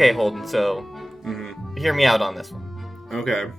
Okay, Holden. So hmm hear me out on this one. Okay.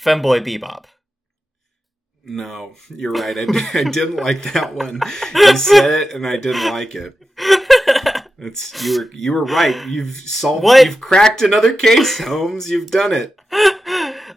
Femboy Bebop. No, you're right. I, I didn't like that one. You said it, and I didn't like it. It's you were you were right. You've solved. What? You've cracked another case, Holmes. You've done it.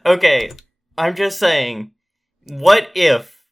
okay, I'm just saying, what if,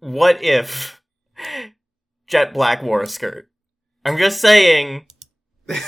what if Jet Black wore a skirt? I'm just saying.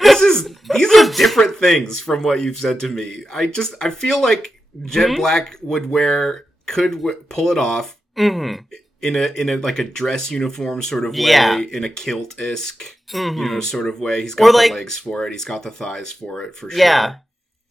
this is these are different things from what you've said to me. I just I feel like Jet Mhm. Black would wear could w- pull it off Mm-hmm. in a in a like a dress uniform sort of way, Yeah. in a kilt isk Mm-hmm. you know sort of way. He's got like- the legs for it. He's got the thighs for it for sure. Yeah.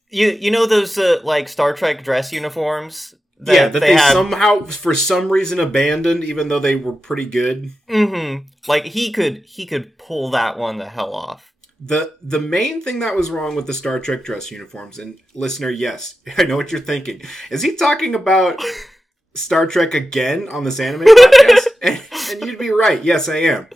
You you know those uh, like Star Trek dress uniforms? Yeah, that they, have. somehow for some reason abandoned, even though they were pretty good. Mm-hmm. Like he could he could pull that one the hell off. The the main thing that was wrong with the Star Trek dress uniforms, and listener, yes, I know what you're thinking. Is he talking about Star Trek again on this anime podcast? and, and you'd be right. Yes, I am.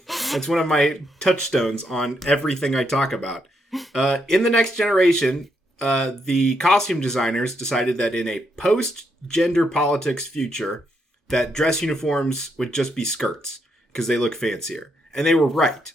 It's one of my touchstones on everything I talk about. Uh, in the next generation, uh, the costume designers decided that in a post gender politics future, that dress uniforms would just be skirts because they look fancier, and they were right.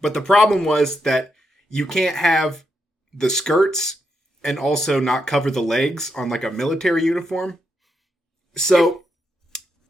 But the problem was that you can't have the skirts and also not cover the legs on like a military uniform. So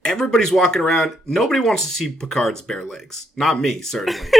everybody's walking around. Nobody wants to see Picard's bare legs. Not me, certainly.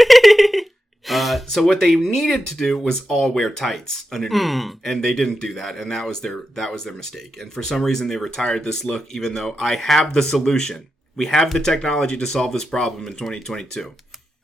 uh, so what they needed to do was all wear tights underneath, Mm. and they didn't do that, and that was their that was their mistake. And for some reason, they retired this look, even though I have the solution. We have the technology to solve this problem in 2022.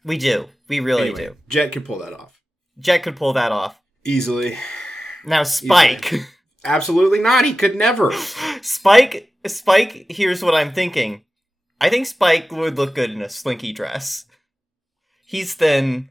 we do. We really Anyway, do. Jet can pull that off Jet could pull that off. easily. Now Spike. Absolutely not. He could never. Spike Spike, here's what I'm thinking. I think Spike would look good in a slinky dress. He's thin.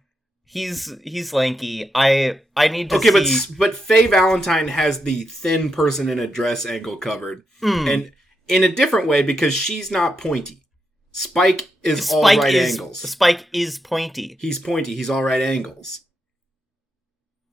He's he's lanky. I I need to Okay, but see but Faye Valentine has the thin person in a dress angle covered, Mm. and in a different way because she's not pointy. Spike is all Spike right is angles. Spike is pointy. He's pointy. He's all right angles.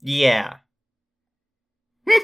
Yeah.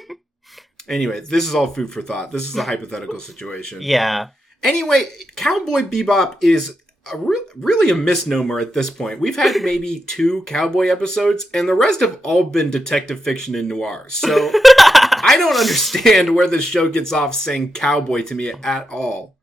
Anyway, this is all food for thought. This is a hypothetical situation. Yeah. Anyway, Cowboy Bebop is a re- really a misnomer at this point. We've had maybe two cowboy episodes, and the rest have all been detective fiction and noir. So I don't understand where this show gets off saying cowboy to me at all.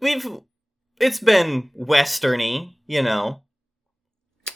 We've it's been westerny, you know.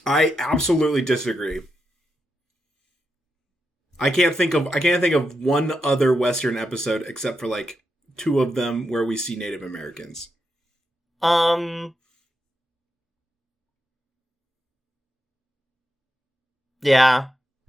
I absolutely disagree. I can't think of I can't think of one other Western episode except for like two of them where we see Native Americans. Um Yeah.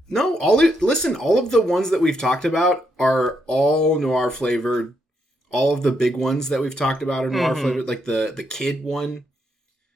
No, all listen, all of the ones that we've talked about are all noir flavored. All of the big ones that we've talked about are noir Mhm. flavored, like the the kid one,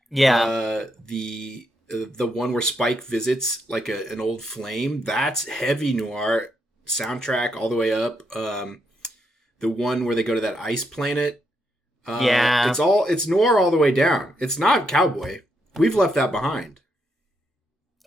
Yeah. uh, the uh, the one where Spike visits like a, an old flame. That's heavy noir soundtrack all the way up. Um, the one where they go to that ice planet. Uh, Yeah. it's all it's noir all the way down. It's not cowboy. We've left that behind.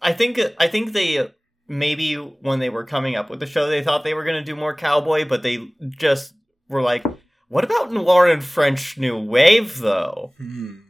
I think I think they maybe when they were coming up with the show they thought they were going to do more cowboy but they just were like what about noir and French new wave though? Hmm.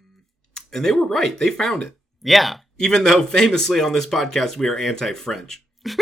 And they were right. They found it. Yeah. Even though famously on this podcast we are anti-French.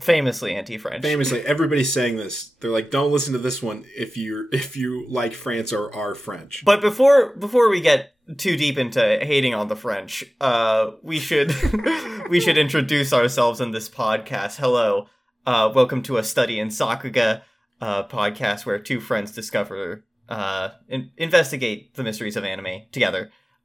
Famously anti-French. Famously, everybody's saying this. They're like, "Don't listen to this one if you if you like France or are French." But before before we get too deep into hating on the French, uh, we should we should introduce ourselves in this podcast. Hello, uh, welcome to a study in Sakuga uh, podcast where two friends discover uh, in- investigate the mysteries of anime together.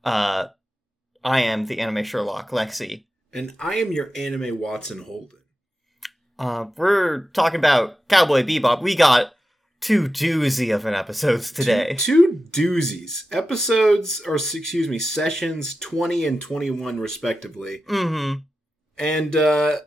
Uh, I am the anime Sherlock Lexi. and I am your anime Watson Holden. Uh, we're talking about Cowboy Bebop. We got two doozy of an episodes today. Two, two doozies. Episodes or excuse me, sessions 20 and 21 respectively. Mm-hmm. And uh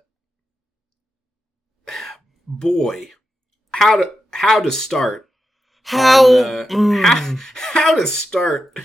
boy, how to how to start How? on, uh, Mm. how, how to start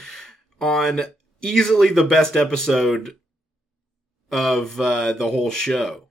on easily the best episode of uh, the whole show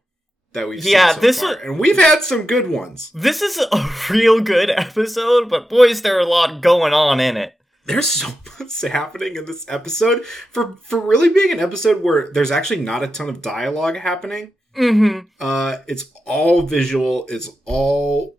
that we've Yeah, so this was- and we've had some good ones. This is a real good episode, but boys, there are a lot going on in it. There's so much happening in this episode for for really being an episode where there's actually not a ton of dialogue happening. Mm-hmm. Uh, it's all visual. It's all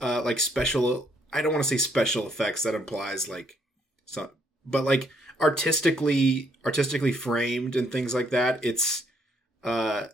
uh, like special. I don't want to say special effects. That implies like some, but like artistically, artistically framed and things like that. It's uh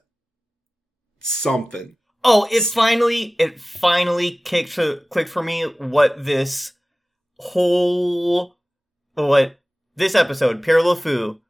something. Oh, it finally, it finally kicked to, clicked for me what this whole, what this episode, Pierre LeFou,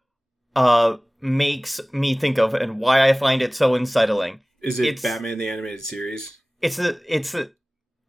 uh, makes me think of and why I find it so unsettling. Is it It's- Batman the animated series? It's a, it's a,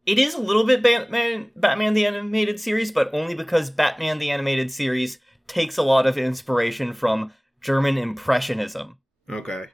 it is a little bit Batman, Batman the animated series, but only because Batman the animated series takes a lot of inspiration from German Impressionism. Okay.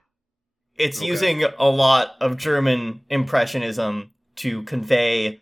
It's Okay. using a lot of German Impressionism to convey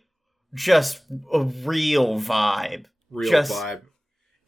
just a real vibe. Real Just- vibe.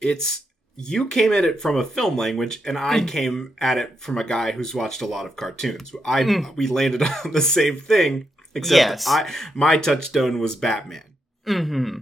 It's you came at it from a film language, and I Mm. came at it from a guy who's watched a lot of cartoons. I Mm. we landed on the same thing, except Yes. I my touchstone was Batman. Mm-hmm.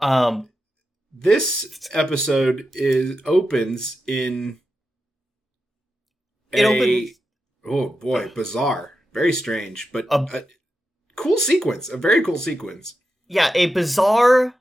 Um, This episode is opens in It a- opens- oh boy bizarre very strange but A- a cool sequence a very cool sequence yeah, a bizarre,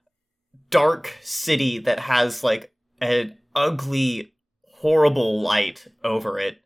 dark city that has like an ugly, horrible light over it.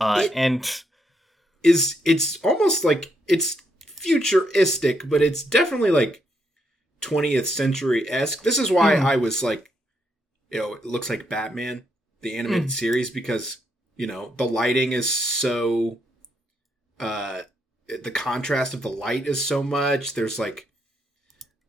Uh, It- and is it's almost like it's futuristic but it's definitely like 20th century esque this is why Mm. i was like you know it looks like batman the animated Mm. series because you know the lighting is so uh the contrast of the light is so much there's like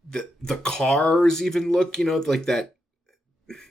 the the cars even look you know like that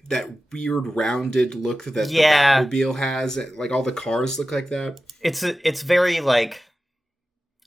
that weird rounded look that Yeah. the Batmobile has like all the cars look like that it's a, it's very like,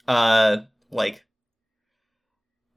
uh, like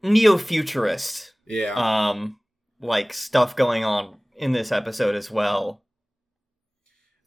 neo-futurist. yeah um like stuff going on in this episode as well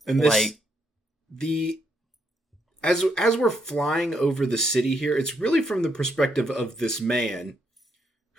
and this like the as as we're flying over the city here it's really from the perspective of this man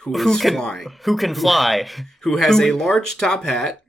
who is Who can- flying. who can fly. Who has who- a large top hat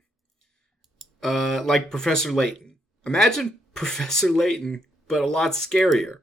uh like professor layton. Imagine professor layton but a lot scarier.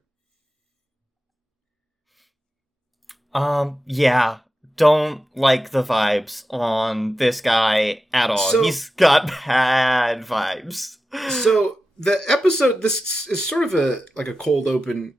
Um yeah. Don't like the vibes on this guy at all. So- he's got bad vibes. So the episode this is sort of a like a cold open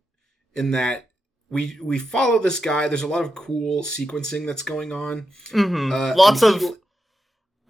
in that we we follow this guy. There's a lot of cool sequencing that's going on. Hmm uh, lots of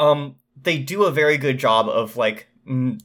um they do a very good job of like n-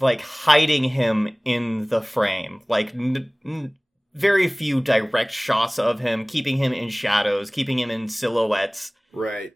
like hiding him in the frame. Like n- n- very few direct shots of him keeping him in shadows keeping him in silhouettes. Right.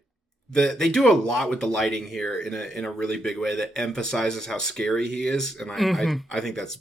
The they do a lot with the lighting here in a in a really big way that emphasizes how scary he is, and I Mhm. I, I think that's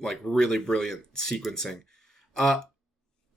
like really brilliant sequencing. Uh,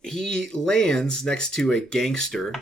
he lands next to a gangster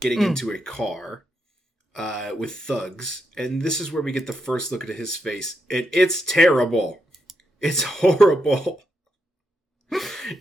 getting Mm. into a car uh, with thugs, and this is where we get the first look at his face. and it's terrible. It's horrible.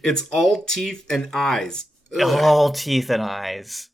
it's all teeth and eyes. Ugh. all teeth and eyes.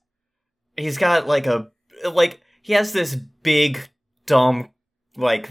He's got like a like he has this big dumb like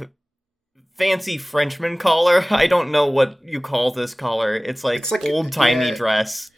fancy Frenchman collar. I don't know what you call this collar. It's like, It's like- old timey yeah. dress.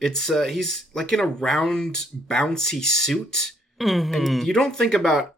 It's uh he's like in a round bouncy suit. Mhm. And you don't think about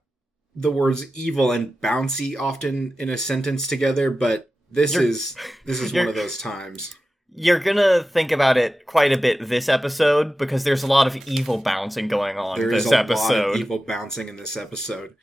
the words evil and bouncy often in a sentence together, but this You're- is this is one of those times. You're gonna think about it quite a bit this episode because there's a lot of evil bouncing going on There this is a episode. lot of evil bouncing in this episode.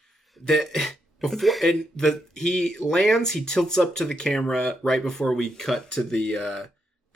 The before and the he lands, he tilts up to the camera right before we cut to the uh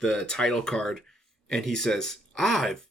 the title card, and he says, "I've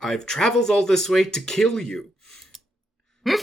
I've traveled all this way to kill you."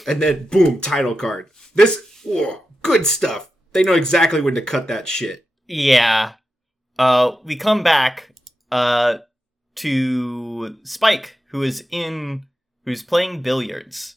and then boom, title card. This oh, good stuff. They know exactly when to cut that shit. Yeah. Uh, we come back uh to Spike, who is in who's playing billiards.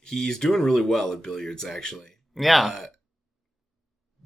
He's doing really well at billiards, actually. Yeah. Uh,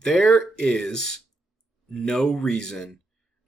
there is no reason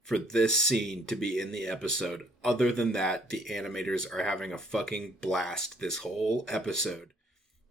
for this scene to be in the episode other than that the animators are having a fucking blast this whole episode.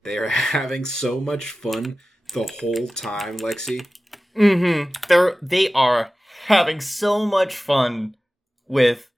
They are having so much fun the whole time, Lexi. Mm-hmm. They're they are having so much fun with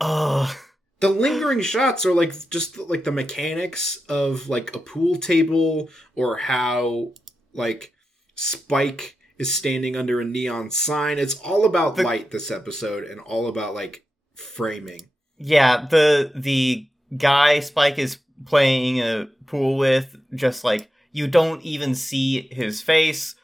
uh the lingering shots are like just like the mechanics of like a pool table or how like spike is standing under a neon sign it's all about The- light this episode and all about like framing yeah, the the guy Spike is playing a pool with just like you don't even see his face.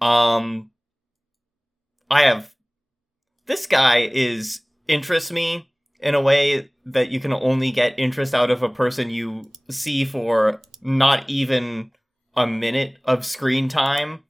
Um I have this guy is interests me in a way that you can only get interest out of a person you see for not even a minute of screen time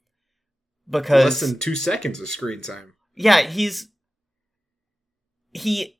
because less than two seconds of screen time yeah, he's he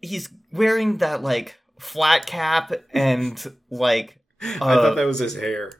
he's wearing that like flat cap and like i Uh, thought that was his hair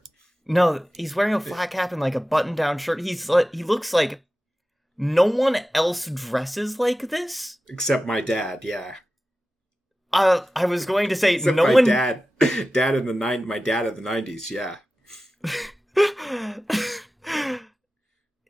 no, he's wearing a flat cap and like a button-down shirt. He's like he looks like no one else dresses like this. except my dad yeah Uh, I was going to say except no my one. dad dad in the nine my dad of the 90s yeah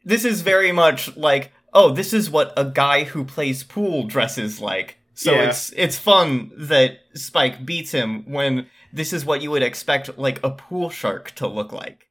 this is very much like oh, this is what a guy who plays pool dresses like. So Yeah. it's it's fun that Spike beats him when this is what you would expect like a pool shark to look like.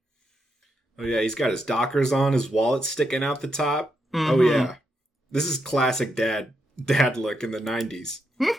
oh yeah he's got his dockers on his wallet sticking out the top Oh Mhm. yeah. This is classic dad dad look in the 90s.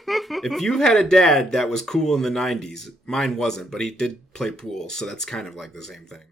If you had a dad that was cool in the 90s, mine wasn't, but he did play pool, so that's kind of like the same thing.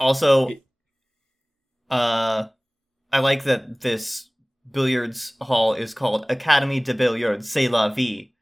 Also, uh, I like that this billiards hall is called Academy de Billiards C'est la Vie,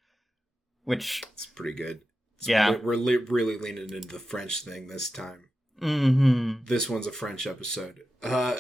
which, It's pretty good. It's- Yeah. We're, we're li- really leaning into the French thing this time. mm-hmm. This one's a French episode. Uh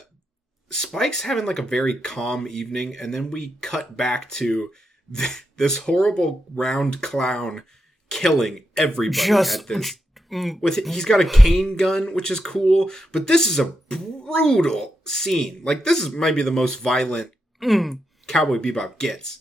Spike's having like a very calm evening and then we cut back to th- this horrible round clown killing everybody Just at this. Mm, with he's got a cane gun which is cool but this is a brutal scene. Like this is might be the most violent mm. cowboy bebop gets.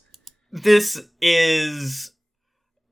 This is,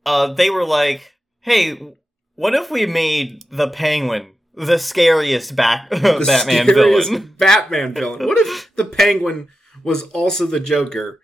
uh, they were like, hey, what if we made the penguin the scariest back- The Batman scariest villain? batman villain what if the penguin was also the joker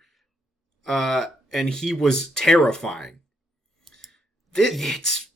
uh and he was terrifying it's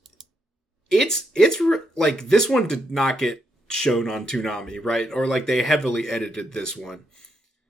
it's it's like this one did not get shown on Toonami, right? Or like they heavily edited this one.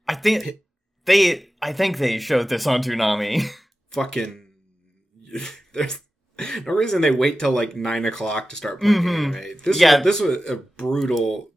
I think they, I think they showed this on Toonami. fucking there's no reason they wait till like nine o'clock to start playing Mhm. anime. This Yeah. was, this was a brutal.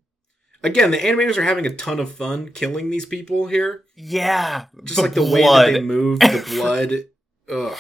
Again, the animators are having a ton of fun killing these people here. yeah, Just like the way that they move, the blood. Ugh.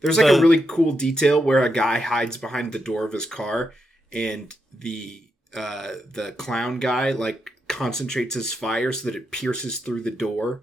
There's like The- a really cool detail where a guy hides behind the door of his car, and the uh the clown guy like concentrates his fire so that it pierces through the door,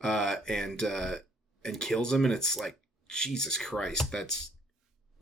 uh and uh and kills him, and it's like Jesus Christ, that's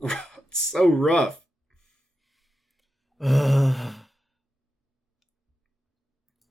so rough. Ugh.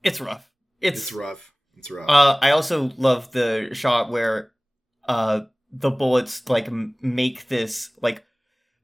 it's rough. It's, It's rough. It's rough. Uh, I also love the shot where uh the bullets like m- make this like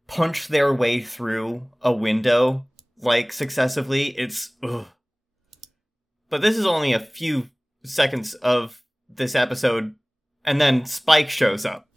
punch their way through a window like successively. It's ugh. but this is only a few seconds of this episode, and then Spike shows up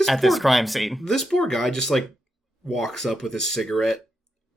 this at poor this crime scene. this poor guy just like walks up with his cigarette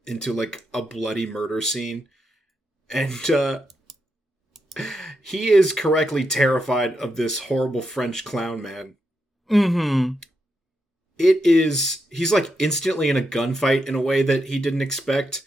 into like a bloody murder scene and uh he is correctly terrified of this horrible french clown man Mm-hmm. it is he's like instantly in a gunfight in a way that he didn't expect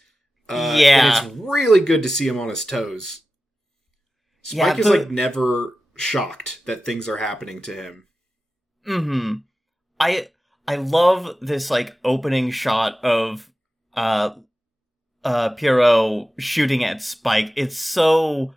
uh Yeah. and it's really good to see him on his toes Yeah, spike is like never shocked that things are happening to him Mm-hmm. I I love this like opening shot of uh uh Pierrot shooting at Spike. It's so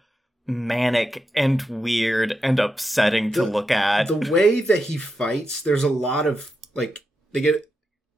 manic and weird and upsetting to The- look at. the way that he fights there's a lot of like they get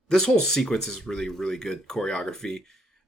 this whole sequence is really really good choreography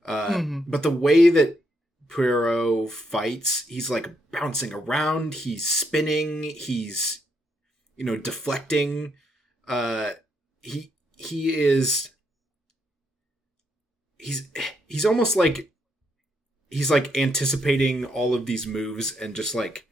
Uh, Mhm. But the way that Poirot fights, he's like bouncing around, he's spinning, he's you know deflecting. Uh, he he is he's he's almost like he's like anticipating all of these moves and just like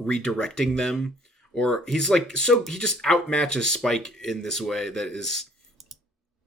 redirecting them. Or he's like so he just outmatches spike in this way that is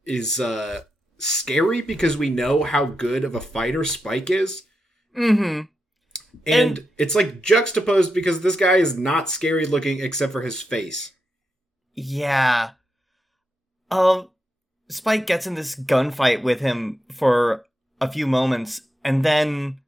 is uh scary because we know how good of a fighter spike is. Mm-hmm. and, And- it's like juxtaposed because this guy is not scary looking except for his face Yeah. Um, Spike gets in this gunfight with him for a few moments, and then,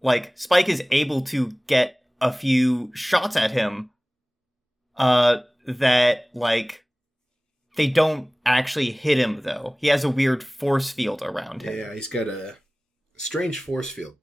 like, Spike is able to get a few shots at him, uh, that, like, they don't actually hit him, though. He has a weird force field around him. yeah he's got a strange force field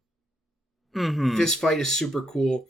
Mm-hmm. this fight is super cool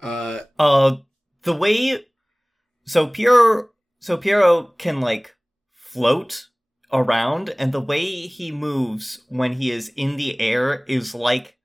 uh Uh, the way so Pierrot so Pierrot can like float around, and the way he moves when he is in the air is like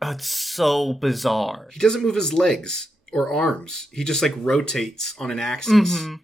it's so bizarre. he doesn't move his legs or arms he just like rotates on an axis Mhm.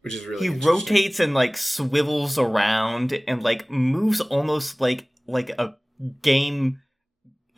which is really He rotates and like swivels around and like moves almost like like a game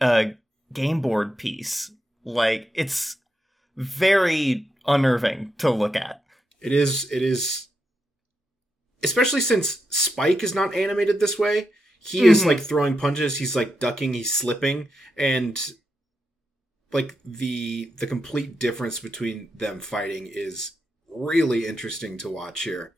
uh game board piece. Like it's very unnerving to look at. It is. It is. Especially since Spike is not animated this way. He is Mhm. like throwing punches. He's like ducking. He's slipping, and like the the complete difference between them fighting is really interesting to watch here.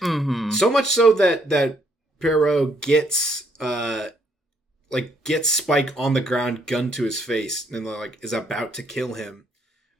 Mhm. So much so that that Pierrot gets uh like gets Spike on the ground, gun to his face, and like is about to kill him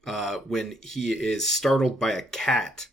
uh when he is startled by a cat.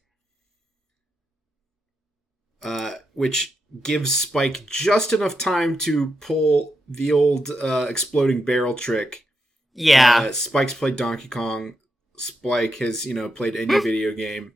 Uh which gives Spike just enough time to pull the old uh exploding barrel trick. Yeah. Uh, Spike's played Donkey Kong. Spike has, you know, played any video game.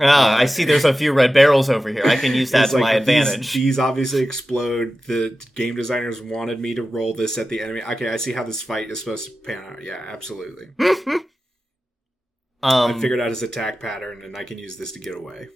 Ah, I see there's a few red barrels over here. I can use that to my like, these- advantage. These, obviously explode. The game designers wanted me to roll this at the enemy. Okay, I see how this fight is supposed to pan out. Yeah, absolutely. um, I figured out his attack pattern, and I can use this to get away,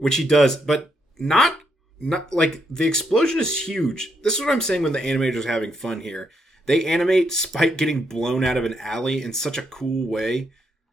which he does, but not not like the explosion is huge. This is what I'm saying when the animators are having fun here. They animate Spike getting blown out of an alley in such a cool way.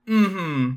hmm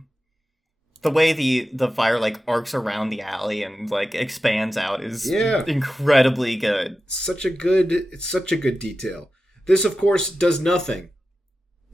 The way the the fire like arcs around the alley and like expands out is Yeah. incredibly good. Such a good, it's such a good detail. This, of course, does nothing.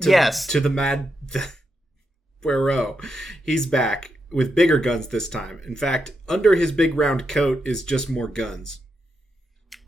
to, Yes. to the mad Poirot. He's back with bigger guns this time. In fact, under his big round coat is just more guns.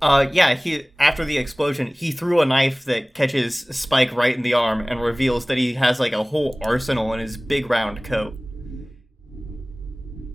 Uh, yeah. He after the explosion, he threw a knife that catches Spike right in the arm and reveals that he has like a whole arsenal in his big round coat.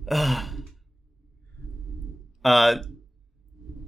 Ugh. uh,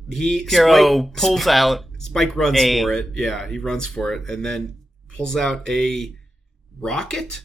He Pierrot Spike, pulls out. Spike runs a- for it. Yeah, he runs for it and then pulls out a rocket,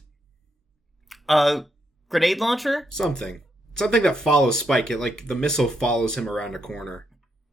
a grenade launcher. something, something that follows Spike. It like the missile follows him around a corner.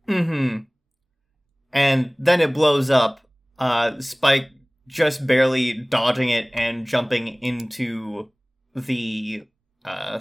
Mm-hmm. And then it blows up. Uh, Spike just barely dodging it and jumping into the uh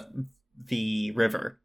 the river.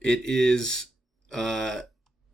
It is uh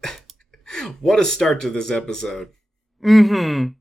what a start to this episode. Mm-hmm.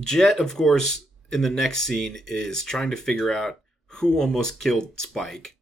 Jet, of course, in the next scene is trying to figure out who almost killed Spike.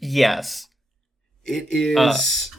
Yes. It is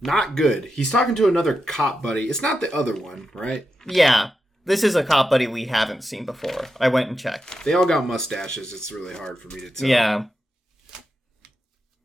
not good. He's talking to another cop buddy. It's not the other one, right? Yeah. This is a cop buddy we haven't seen before. I went and checked. They all got mustaches. It's really hard for me to tell. Yeah.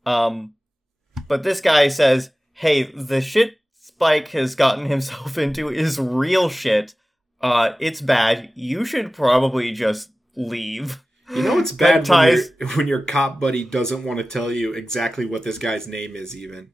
Um, but this guy says, "Hey, the shit Spike has gotten himself into is real shit. Uh, it's bad. You should probably just leave." You know it's bad when, when your cop buddy doesn't want to tell you exactly what this guy's name is, even.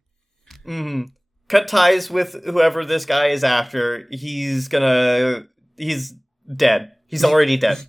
hmm Cut ties with whoever this guy is after. He's gonna. He's dead. He's already dead.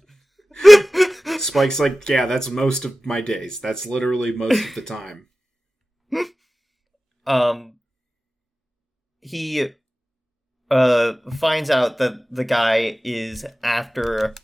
Spike's like, yeah, that's most of my days. That's literally most of the time. um he uh finds out that the guy is after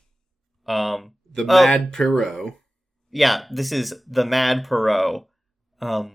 um The Oh. Mad Pierrot. yeah, this is the Mad Pierrot. Um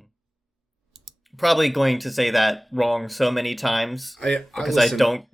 probably going to say that wrong so many times I, I because I, don't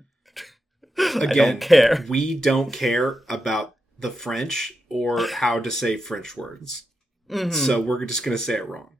I Again, don't care. We don't care about the French or how to say French words. Mhm. So we're just gonna say it wrong.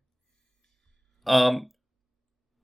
Um,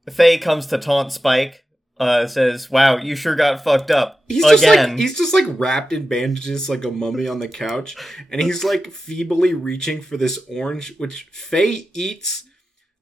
Faye comes to taunt Spike. Uh, says, "Wow, you sure got fucked up He's just like he's just like wrapped in bandages like a mummy on the couch, and he's like feebly reaching for this orange, which Faye eats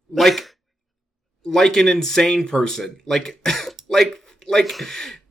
like like an insane person. Like like like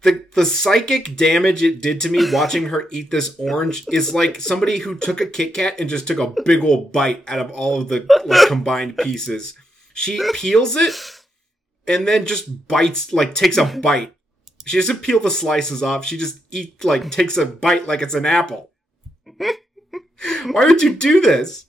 the the psychic damage it did to me watching her eat this orange is like somebody who took a Kit Kat and just took a big old bite out of all of the like combined pieces. She peels it and then just bites like takes a bite. She doesn't peel the slices off. She just eat like takes a bite like it's an apple. Why would you do this?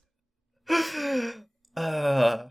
uh,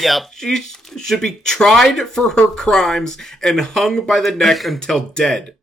yep. She should be tried for her crimes and hung by the neck until dead.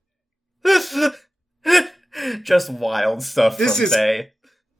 Just wild stuff This is- Faye.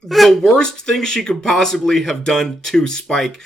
The worst thing she could possibly have done to Spike,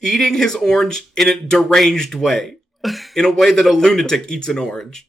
eating his orange in a deranged way, in a way that a lunatic eats an orange.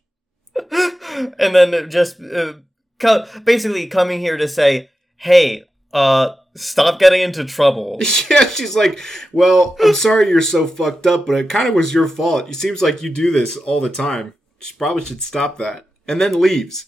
and then just uh, co- basically coming here to say, "Hey, uh, stop getting into trouble." Yeah, she's like, "Well, I'm sorry you're so fucked up, but it kind of was your fault. It seems like you do this all the time. She probably should stop that." And then leaves.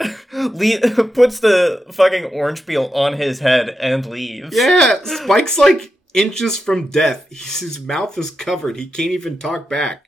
Le- puts the fucking orange peel on his head and leaves. Yeah, Spike's like inches from death. He's, his mouth is covered. He can't even talk back.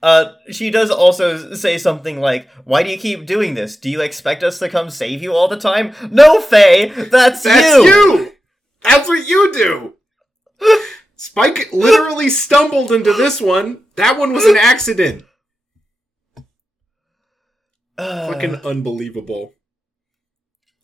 Uh, she does also say something like, "Why do you keep doing this? Do you expect us to come save you all the time?" No, Faye, that's, That's you. That's what you do. Spike literally stumbled into this one. That one was an accident. Uh, Fucking unbelievable.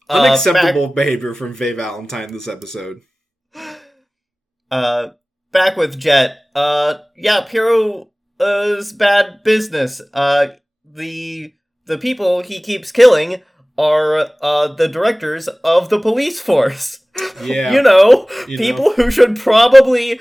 uh, Unacceptable behavior from Faye Valentine this episode. Back, uh, back with Jet. Uh, yeah, is bad business. Uh, the the people he keeps killing are uh the directors of the police force. Yeah. you know, You people who should probably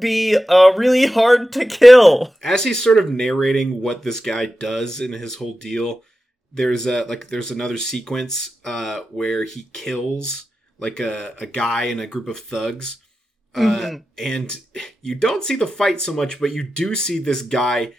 be uh really hard to kill. as he's sort of narrating what this guy does in his whole deal there's a like there's another sequence uh where he kills like a, a guy and a group of thugs uh Mhm. and you don't see the fight so much but you do see this guy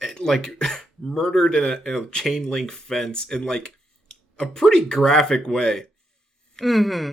eh, like murdered in a, in a chain link fence in like a pretty graphic way Mm-hmm.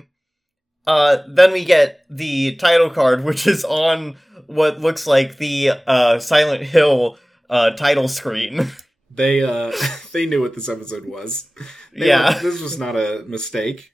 Uh, then we get the title card, which is on what looks like the uh Silent Hill uh title screen. they uh they knew what this episode was They yeah, were- this was not a mistake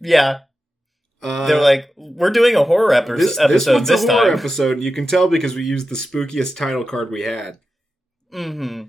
yeah. Uh, They're like, we're doing a horror epi- this, this episode one's this, a horror time. episode. and You can tell because we used the spookiest title card we had. mm-hmm.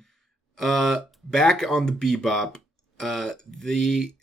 Uh, back on the Bebop, uh, the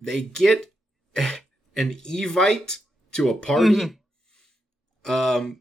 they get an Evite to a party. Mm-hmm. Um,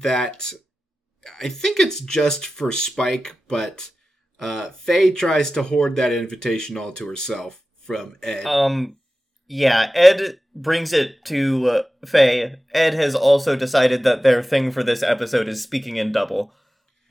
that I think it's just for Spike, but uh, Faye tries to hoard that invitation all to herself from Ed. Um, yeah. Ed brings it to uh, Faye. Ed has also decided that their thing for this episode is speaking in double.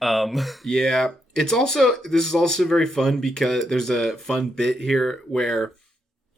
Um, Yeah, it's also this is also very fun because there's a fun bit here where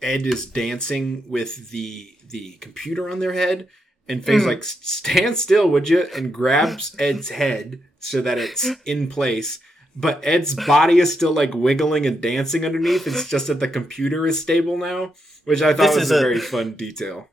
Ed is dancing with the the computer on their head, and Faye's Mm. like, "Stand still, would you?" and grabs Ed's head so that it's in place. But Ed's body is still like wiggling and dancing underneath. It's just that the computer is stable now, which I thought This was is a, a- very fun detail.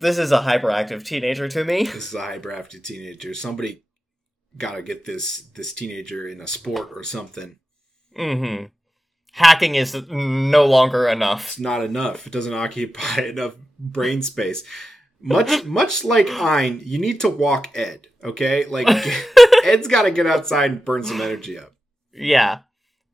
this is a hyperactive teenager to me. This is a hyperactive teenager. Somebody gotta get this this teenager in a sport or something. Mm-hmm. Hacking is no longer enough. it's not enough. It doesn't occupy enough brain space. Much much like Ein, you need to walk Ed, okay? Like Ed's got to get outside and burn some energy up. Yeah.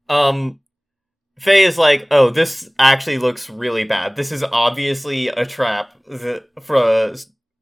Um Faye is like, "Oh, this actually looks really bad. This is obviously a trap for,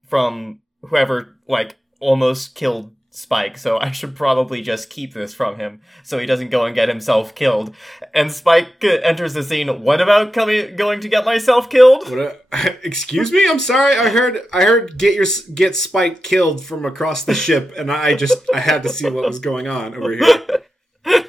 from whoever like almost killed Spike, so I should probably just keep this from him so he doesn't go and get himself killed. And Spike enters the scene. What about coming going to get myself killed? What a, excuse me? I'm sorry. I heard I heard get your get Spike killed from across the ship, and I just I had to see what was going on over here.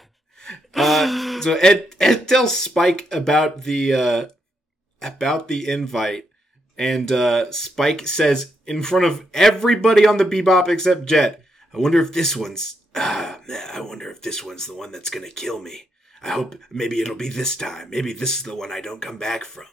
Uh, so Ed Ed tells Spike about the uh, about the invite, and uh, Spike says in front of everybody on the Bebop except Jet, "I wonder if this one's. Ah, I wonder if this one's the one that's gonna kill me. I hope maybe it'll be this time. Maybe this is the one I don't come back from.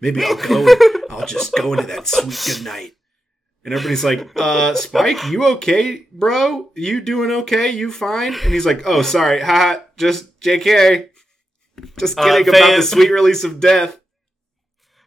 Maybe I'll go. I'll just go into that sweet good night." And everybody's like, uh, Spike, you okay, bro? You doing okay? You fine? And he's like, oh, sorry. Ha, just JK. Just Uh, kidding Faye about the sweet release of death.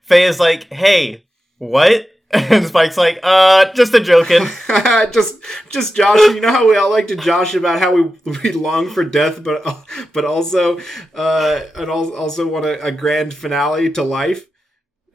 Faye is like, hey, what? And Spike's like, uh, just a joking. just, just Josh. You know how we all like to josh about how we we long for death, but but also, uh, and also want a, a grand finale to life.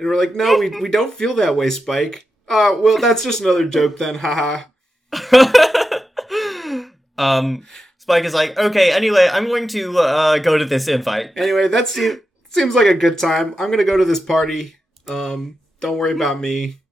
And we're like, no, we we don't feel that way, Spike. Uh, well, that's just another joke then. Haha. um, Spike is like, okay, anyway, I'm going to uh, go to this invite. Anyway, that seems seems like a good time. I'm gonna go to this party. Um, don't worry about me.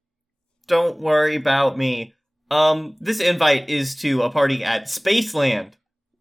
Don't worry about me. Um, this invite is to a party at Spaceland,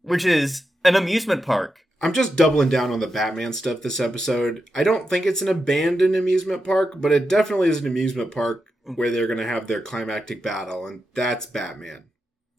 which is an amusement park. I'm just doubling down on the Batman stuff this episode. I don't think it's an abandoned amusement park, but it definitely is an amusement park where they're gonna have their climactic battle, and that's Batman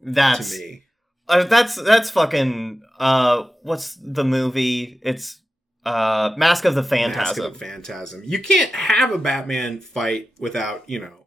That's to me. Uh, that's that's fucking uh what's the movie? It's uh Mask of the Mask Phantasm. of the Phantasm. You can't have a Batman fight without, you know,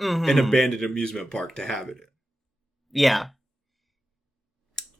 Mhm. an abandoned amusement park to have it in. yeah.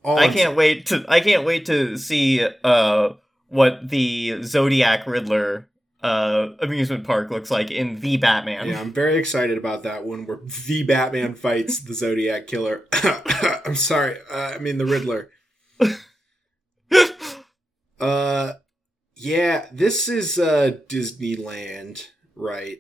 All I can't wait to I can't wait to see uh what the Zodiac Riddler uh amusement park looks like in the Batman. Yeah, I'm very excited about that one where the Batman fights the Zodiac Killer. I'm sorry, uh, I mean the Riddler. Uh, yeah, this is uh Disneyland, right?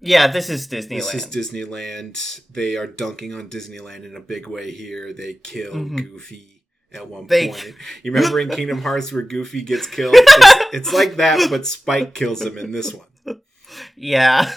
yeah, this is Disneyland. This is Disneyland. They are dunking on Disneyland in a big way here. They kill Mhm. Goofy at one They- point. You remember in Kingdom Hearts where Goofy gets killed? It's, it's like that, but Spike kills him in this one. yeah.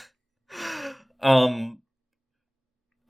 Um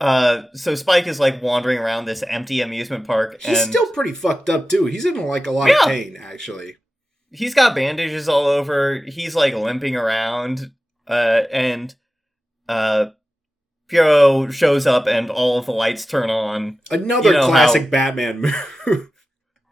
uh so Spike is like wandering around this empty amusement park He's and still pretty fucked up too. He's in like a lot Yeah. of pain, actually. he's got bandages all over. He's like limping around. Uh and uh Pierrot shows up and all of the lights turn on. Another You know classic how- Batman move.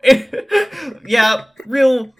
yeah, real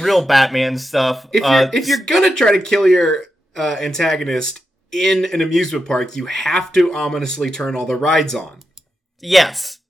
real Batman stuff. if you're uh, if you're gonna try to kill your uh, antagonist in an amusement park, you have to ominously turn all the rides on. Yes.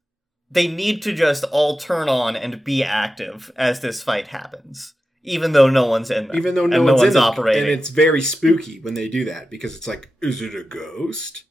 They need to just all turn on and be active as this fight happens. Even though no one's in them. Even though no one's, no one's operating. and it's very spooky when they do that because it's like, is it a ghost?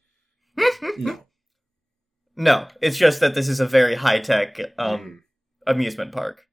no. no, it's just that this is a very high tech um, Mm. Amusement park.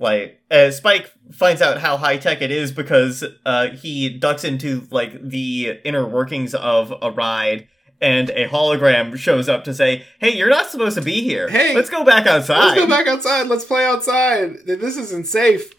Like, uh, Spike finds out how high tech it is because uh, he ducks into like the inner workings of a ride, and a hologram shows up to say, "Hey, you're not supposed to be here. Hey, let's go back outside." Let's go back outside. Let's play outside. This isn't safe.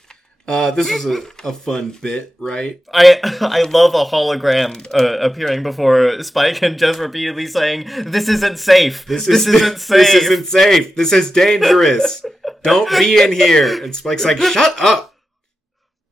Uh, this is a, a fun bit, right? I I love a hologram uh, appearing before Spike and just repeatedly saying, "This isn't safe. This, is, isn't safe." This isn't safe. This is dangerous. Don't be in here. And Spike's like, shut up.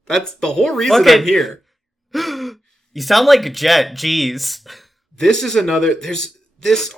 That's the whole reason Okay. I'm here. you sound like Jet. Jeez. This is another. There's this.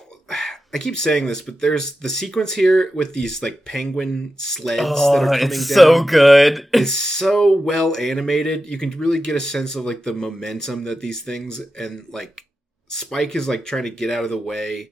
I keep saying this, but there's the sequence here with these like penguin sleds that Oh, are coming it's down. so good. it's so well animated. You can really get a sense of like the momentum that these things and like Spike is like trying to get out of the way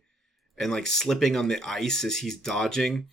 and like slipping on the ice as he's dodging.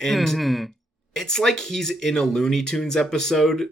And Mhm. it's like he's in a Looney Tunes episode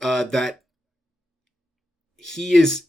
uh that he is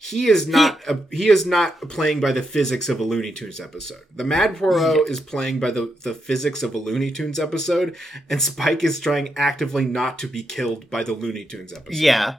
he is not a, he is not playing by the physics of a Looney Tunes episode. The Mad Pierrot is playing by the the physics of a Looney Tunes episode, and Spike is trying actively not to be killed by the Looney Tunes episode. Yeah.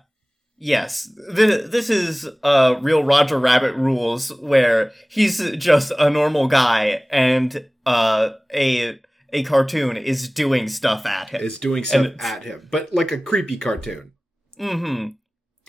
Yes, th- this is uh, real Roger Rabbit rules, where he's just a normal guy, and uh, a a cartoon is doing stuff at him. Is doing stuff at him, but like a creepy cartoon. hmm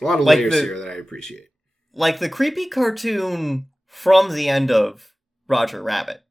A lot of Like layers the- here that I appreciate. Like the creepy cartoon from the end of Roger Rabbit.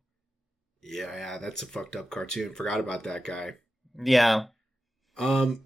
Yeah, yeah, that's a fucked up cartoon. Forgot about that guy. Yeah. Um,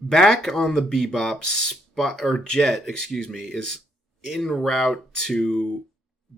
back on the Bebop spot or Jet, excuse me, is en route to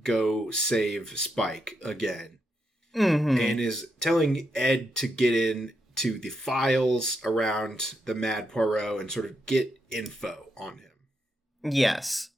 go save Spike again, hmm and is telling Ed to get in to the files around the Mad Pierrot and sort of get info on him. Yes.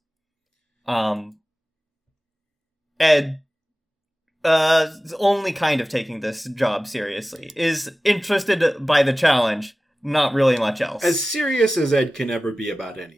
Um Ed uh only kind of taking this job seriously is interested by the challenge, not really much else. As serious as Ed can ever be about anything.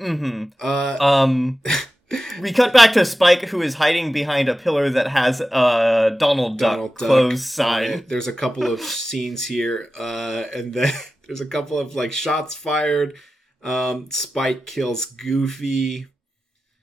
Mm-hmm. Uh, Um we cut back to Spike who is hiding behind a pillar that has a Donald Duck Donald Duck. closed sign. Uh, there's a couple of scenes here, uh, and then there's a couple of like shots fired. Um, Spike kills Goofy,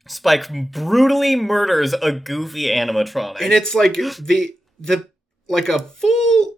Spike brutally murders a goofy animatronic. and it's like the the like a full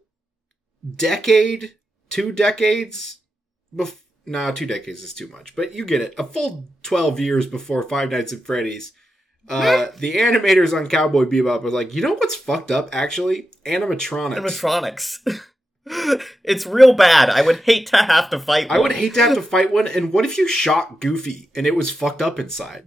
decade, two decades. Bef- nah, two decades is too much, but you get it. A full twelve years before Five Nights at Freddy's. Uh, the animators on Cowboy Bebop was like, you know what's fucked up? Actually, animatronics. animatronics. it's real bad. I would hate to have to fight. I would hate to have to fight one. And what if you shot Goofy and it was fucked up inside?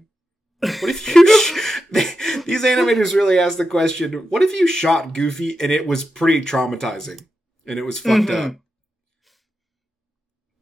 What if you? Sh- These animators really asked the question: What if you shot Goofy and it was pretty traumatizing and it was fucked Mhm. up?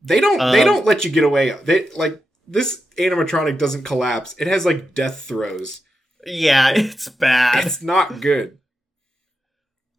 They don't. they Um, don't let you get away. They like this animatronic doesn't collapse. It has like death throes. Yeah, it's bad. It's not good.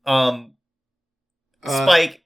Um, Uh, Spike.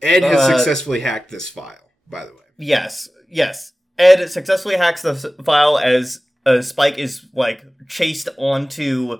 Ed has uh, successfully hacked this file. By the way, Yes, yes. Ed successfully hacks the file as uh, Spike is like chased onto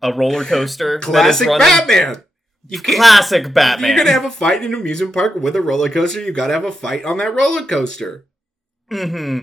a roller coaster. classic Batman. You can't. Classic Batman. You're gonna have a fight in an amusement park with a roller coaster. You gotta have a fight on that roller coaster. hmm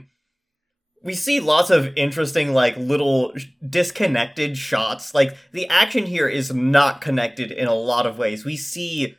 We see lots of interesting, like, little disconnected shots. Like, the action here is not connected in a lot of ways. We see,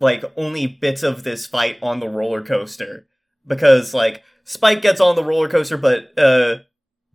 like, only bits of this fight on the roller coaster. Because, like, Spike gets on the roller coaster, but, uh,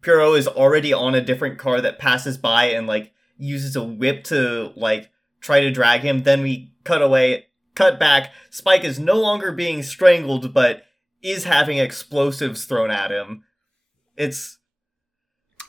Pierrot is already on a different car that passes by and, like, uses a whip to, like, try to drag him. Then we cut away, cut back. Spike is no longer being strangled, but is having explosives thrown at him. It's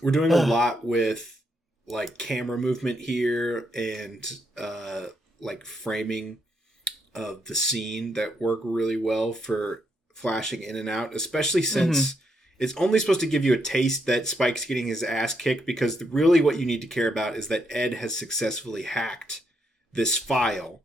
We're doing a lot with like camera movement here and uh like framing of the scene that work really well for flashing in and out, especially since it's only supposed to give you a taste that Spike's getting his ass kicked because really what you need to care about is that Ed has successfully hacked this file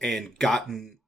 and gotten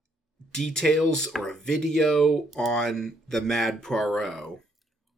details or a video on the Mad Pierrot.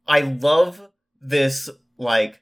I love this like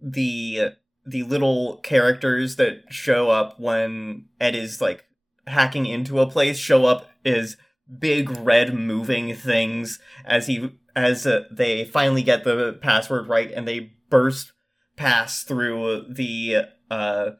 the the little characters that show up when Ed is like hacking into a place show up as big red moving things as he as uh, they finally get the password right and they burst pass through the uh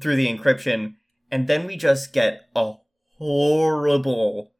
through the encryption and then we just get a horrible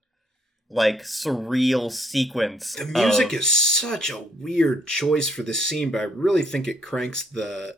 like surreal sequence The music of- is such a weird choice for this scene, but I really think it cranks the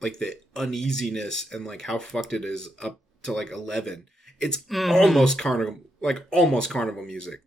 like the uneasiness and like how fucked it is up to like eleven. It's Mhm. almost carnival, like almost carnival music.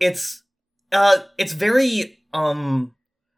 it's uh it's very um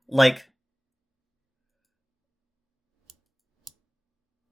like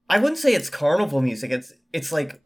I wouldn't say it's carnival music. It's it's like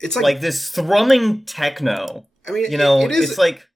It's like, like, this thrumming techno. I mean, You know, it is it's like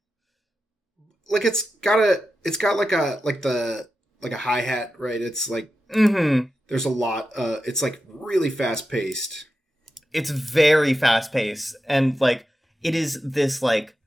like it's got a it's got like a like the like a hi hat, right? It's like mhm. there's a lot. Uh, it's like really fast paced. It's very fast paced and like it is this like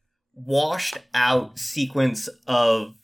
washed out sequence of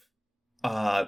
uh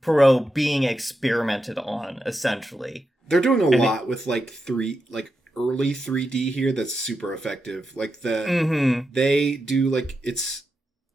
Pierrot being experimented on essentially. They're doing a And it- lot with like three like early 3D here. That's super effective. Like the Mhm. they do like it's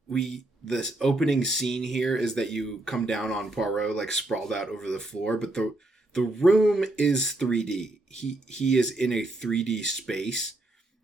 we this opening scene here is that you come down on Pierrot like sprawled out over the floor, but the the room is 3D. He he is in a 3D space.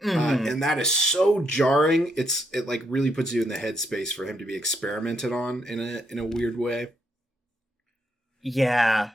Uh, Mhm. and that is so jarring. It's it like really puts you in the headspace for him to be experimented on in a in a weird way. Yeah.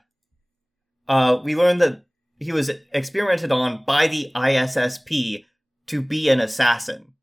Uh, we learned that he was experimented on by the ISSP to be an assassin.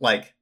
Like,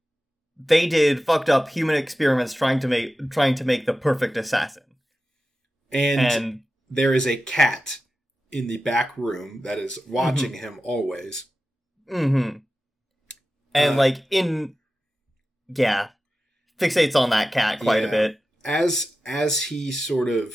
they did fucked up human experiments trying to make trying to make the perfect assassin. And, And there is a cat in the back room that is watching him always. Mm-hmm. And Uh, like in yeah. Fixates on that cat quite a bit. as as he sort of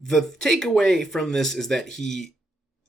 the takeaway from this is that he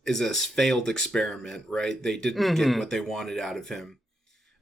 is a failed experiment right they didn't get Mhm. what they wanted out of him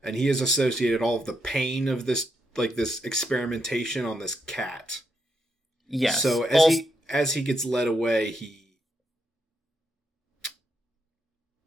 and he has associated all of the pain of this like this experimentation on this cat Yes. so as he as he gets led away he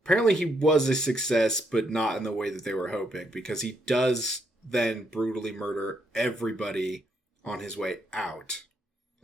apparently he was a success but not in the way that they were hoping because he does then brutally murder everybody on his way out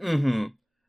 Mm-hmm.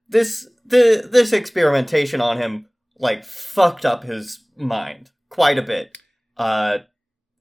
This the this experimentation on him like fucked up his mind quite a bit. Uh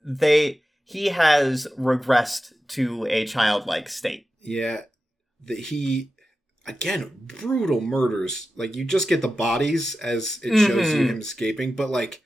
they he has regressed to a childlike state. yeah that he again brutal murders like you just get the bodies as it shows you Mhm. him escaping but like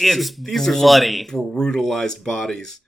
It's these are bloody. brutalized bodies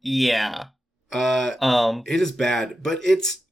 Yeah. uh Um It is bad, but it's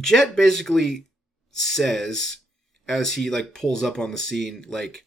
Jet basically says as he like pulls up on the scene like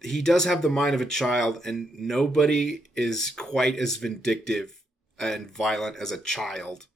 he does have the mind of a child and nobody is quite as vindictive and violent as a child,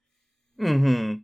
mhm.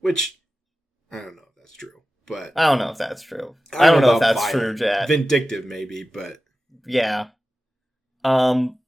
which I don't know if that's true, but I don't know if that's true. I don't, know if that's true, violent. Jet. Vindictive maybe, but Yeah. Um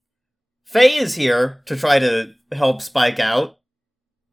Faye is here to try to help Spike out.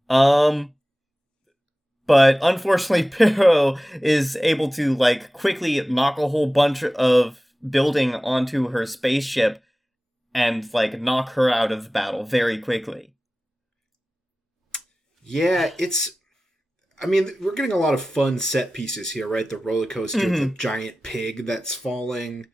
Um but unfortunately Pierrot is able to like quickly knock a whole bunch of building onto her spaceship and like knock her out of the battle very quickly. Yeah, it's. I mean, we're getting a lot of fun set pieces here, right? The roller coaster, the Mhm. giant pig that's falling.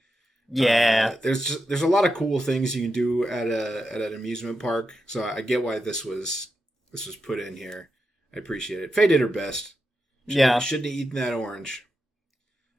Yeah. Uh, there's just there's a lot of cool things you can do at a at an amusement park. So I get why this was this was put in here. I appreciate it. Faye did her best. Shouldn't- Yeah. shouldn't have eaten that orange.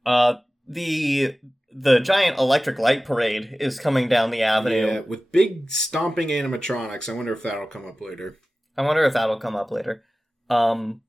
Uh the the giant electric light parade is coming down the avenue. Yeah, with big stomping animatronics. I wonder if that'll come up later. I wonder if that'll come up later. Um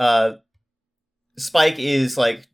uh Spike is like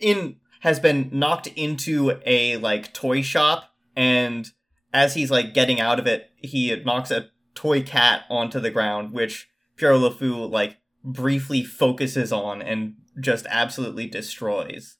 in has been knocked into a like toy shop and as he's like getting out of it, he knocks a toy cat onto the ground, which Pierrot LeFou like briefly focuses on and just absolutely destroys.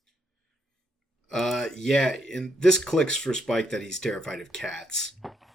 Uh, yeah, and this clicks for Spike that he's terrified of cats.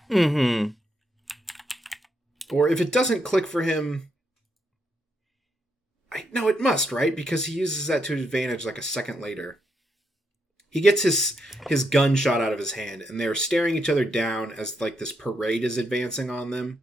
Mm-hmm. Or if it doesn't click for him, no, it must, right? Because he uses that to advantage like a second later. He gets his his gun shot out of his hand, and they're staring each other down as like this parade is advancing on them.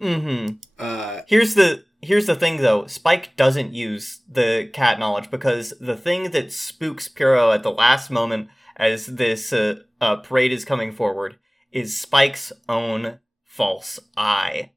Mm-hmm. Uh, Here's the here's the thing though. Spike doesn't use the cat knowledge because the thing that spooks Pierrot at the last moment as this uh, uh, parade is coming forward is Spike's own false eye.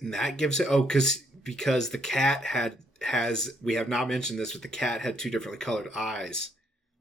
and that gives it oh, because because the cat had has we have not mentioned this, but the cat had two differently colored eyes.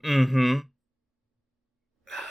Mm-hmm.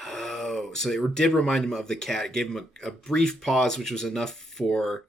Oh, so it did remind him of the cat. It gave him a, a brief pause, which was enough for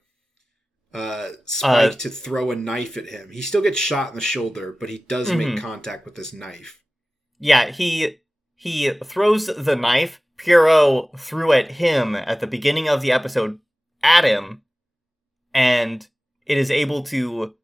uh, Spike Uh, to throw a knife at him. He still gets shot in the shoulder, but he does make Mhm. contact with this knife. Yeah, he he throws the knife Pierrot threw at him at the beginning of the episode at him, and it is able to,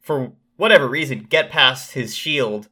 for whatever reason, get past his shield,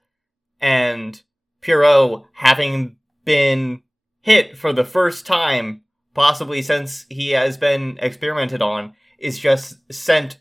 and Pierrot, having been hit for the first time, possibly since he has been experimented on, is just sent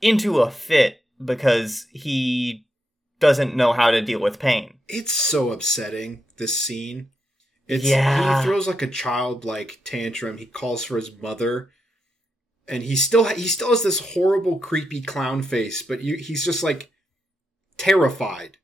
into a fit because he doesn't know how to deal with pain. It's so upsetting, this scene. It's Yeah. he throws like a childlike tantrum. He calls for his mother. And he still he still has this horrible creepy clown face, but you, he's just like terrified.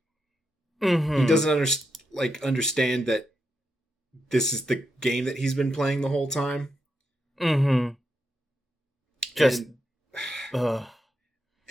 Mm-hmm. He doesn't under, like understand that this is the game that he's been playing the whole time. Mm-hmm. Just. and, ugh.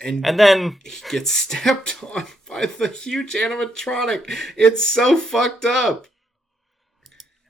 and And then he gets stepped on by the huge animatronic. It's so fucked up.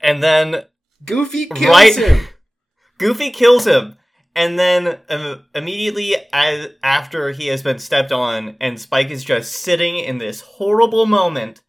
and then Goofy kills Right. him. Goofy kills him, and then um, immediately as after he has been stepped on, and Spike is just sitting in this horrible moment.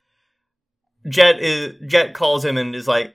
Jet is Jet calls him and is like,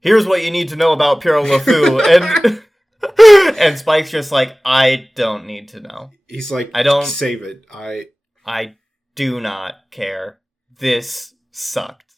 "Here's what you need to know about Pierrot LeFou," and and Spike's just like, "I don't need to know. He's like, I don't- save it. I I do not care. This sucked.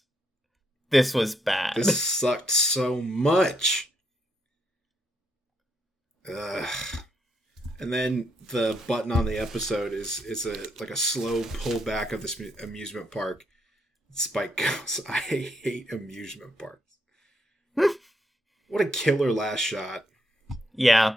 This was bad." this sucked so much. Ugh. And then the button on the episode is is a like a slow pullback of this amusement park. Spike goes, "I hate amusement parks." what a killer last shot. yeah,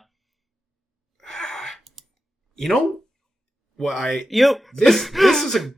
You know what I you this this is a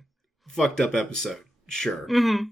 fucked up episode, sure. hmm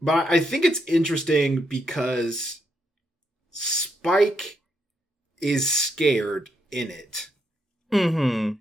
But I think it's interesting because Spike is scared in it. hmm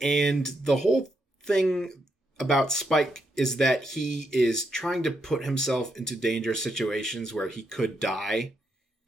And the whole thing about Spike is that he is trying to put himself into dangerous situations where he could die.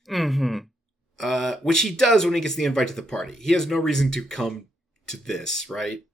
hmm Uh, which he does when he gets the invite to the party. He has no reason to come to this, right?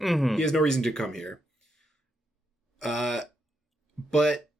hmm He has no reason to come here. Uh, but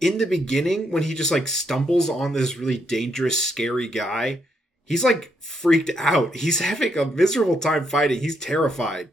in the beginning, when he just like stumbles on this really dangerous, scary guy, he's like freaked out. He's having a miserable time fighting. He's terrified.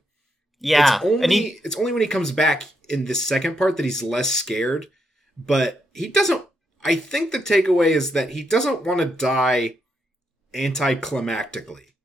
Yeah, it's only he it's only when he comes back in this second part that he's less scared. But he doesn't. I think the takeaway is that he doesn't want to die anticlimactically.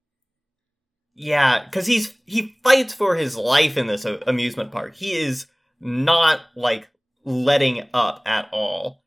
yeah, because he's he fights for his life in this amusement park. He is not like letting up at all,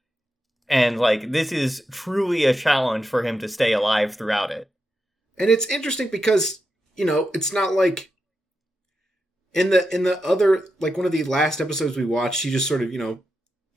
and like this is truly a challenge for him to stay alive throughout it. and it's interesting because you know it's not like in the in the other like one of the last episodes we watched he just sort of you know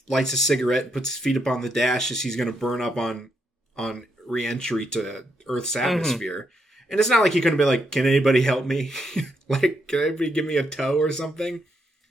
lights a cigarette and puts his feet up on the dash as he's going to burn up on on re-entry to earth's atmosphere and it's not like he couldn't be like can anybody help me like can anybody give me a tow or something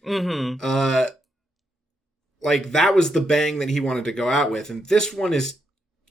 Mm-hmm. uh like that was the bang that he wanted to go out with and this one is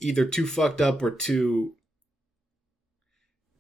either too fucked up or too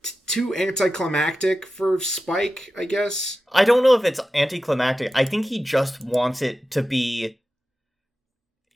t- too anticlimactic for spike i guess I don't know if it's anticlimactic. I think he just wants it to be.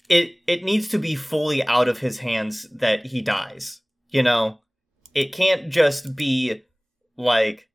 It it needs to be fully out of his hands that he dies. You know, it can't just be like.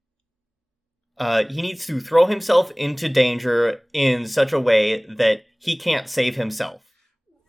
Uh, he needs to throw himself into danger in such a way that he can't save himself.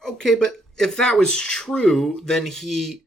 okay but if that was true then he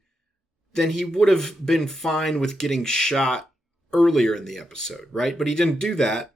then he would have been fine with getting shot earlier in the episode right but he didn't do that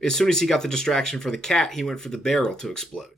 as soon as he got the distraction for the cat he went for the barrel to explode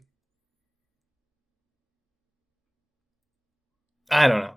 I don't know.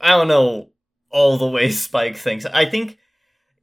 I don't know all the ways Spike thinks. I think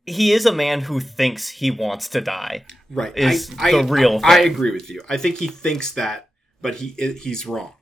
he is a man who thinks he wants to die. right. Is I, the I, real I, I agree with you. I think he thinks that but he he's wrong.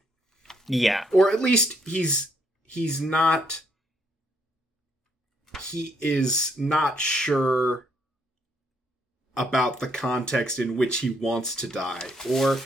Yeah. or at least he's he's not he is not sure about the context in which he wants to die. Or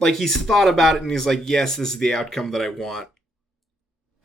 like he's thought about it and he's like yes this is the outcome that i want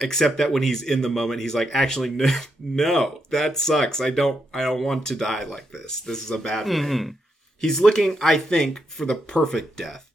except that when he's in the moment he's like actually no, no that sucks i don't i don't want to die like this this is a bad way hmm he's looking i think for the perfect death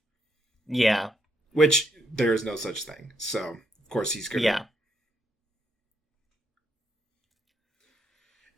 Yeah. which there is no such thing. So of course he's gonna. Yeah.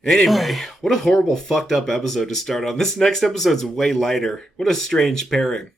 Anyway, what a horrible fucked up episode to start on. This next episode's way lighter. What a strange pairing.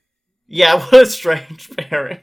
Yeah, what a strange pairing.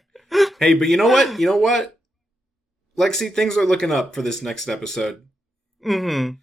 Hey, but you know what? You know what? Lexi, things are looking up for this next episode. Mm-hmm.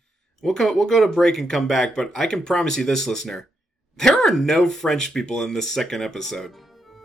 We'll go we'll go to break and come back, but I can promise you this, listener. There are no French people in this second episode.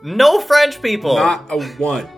No French people. Not a one.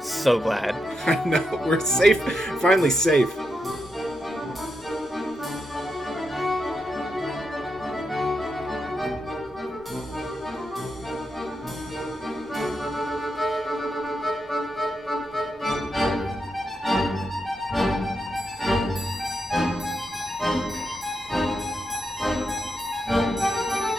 So glad. I know. We're safe. Finally safe.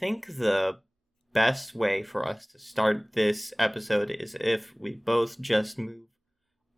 Think the best way for us to start this episode is if we both just move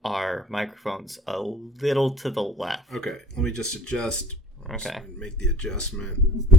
our microphones a little to the left. Okay, let me just adjust. Okay. Just make the adjustment.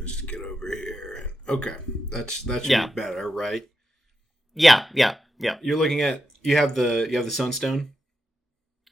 Just get over here. And, okay, that's that should Yeah. be better, right? Yeah, yeah, yeah. You're looking at you have the you have the sunstone.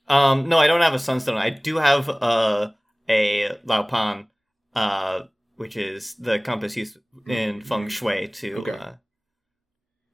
Um, no, I don't have a sunstone. I do have uh, a Laupan, uh, which is the compass used in feng shui to Okay. uh,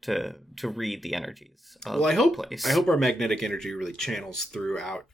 to to read the energies. Of well, I hope place. I hope our magnetic energy really channels throughout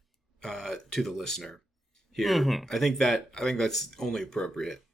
uh, to the listener here. Mhm. I think that I think that's only appropriate.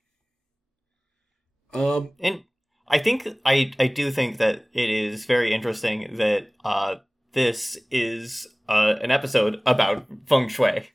Um, and I think I I do think that it is very interesting that uh this is uh an episode about feng shui.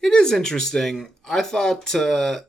It is interesting. I thought uh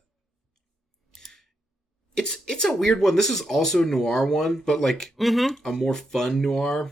it's it's a weird one. This is also a noir one, but like Mm-hmm. a more fun noir.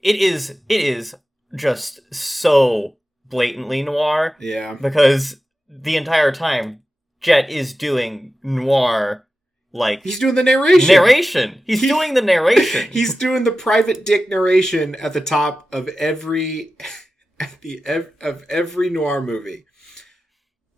It is it is just so blatantly noir. Yeah. because the entire time Jet is doing noir like He's doing the narration. narration. He's He- doing the narration. He's doing the private dick narration at the top of every at the ev- of every noir movie.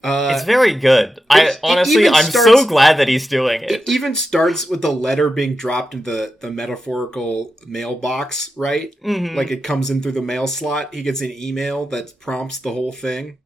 Uh, it's very good. I honestly I'm starts- so glad that he's doing it it. even starts with the letter being dropped in the the metaphorical mailbox, right? Mhm. Like it comes in through the mail slot. He gets an email that prompts the whole thing.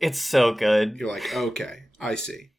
it's so good. You're like, okay, I see.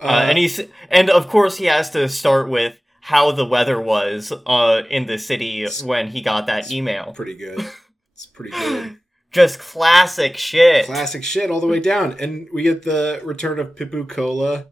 Uh, and he's and of course he has to start with how the weather was uh in the city when he got that email. pretty good. It's pretty good. Just classic shit. Classic shit all the way down. And we get the return of Pippu Cola.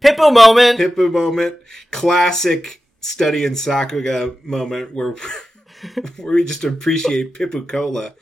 Pippo moment. Pippu moment. Classic study in Sakuga moment where where we just appreciate Pippu Cola.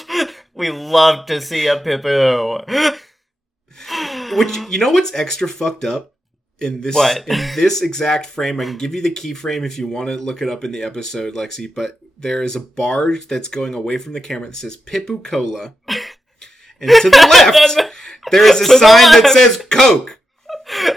we love to see a Pippo. Which you know what's extra fucked up in this What? in this exact frame. I can give you the keyframe if you want to look it up in the episode, Lexi. But there is a barge that's going away from the camera that says Pippu Cola, and to the left there is a sign that says Coke.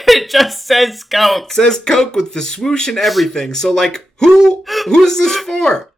it just says Coke. It says Coke with the swoosh and everything. So like, who who's this for?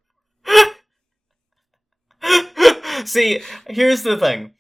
See, here's the thing.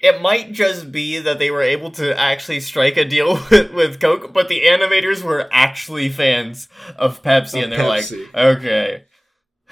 It might just be that they were able to actually strike a deal with, with Coke, but the animators were actually fans of Pepsi, and they're Pepsi. like, okay,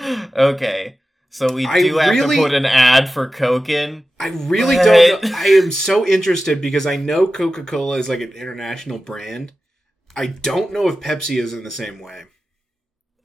okay. So we I do have really- to put an ad for Coke in. I really What? don't know. I am so interested because I know Coca Cola is like an international brand. I don't know if Pepsi is in the same way.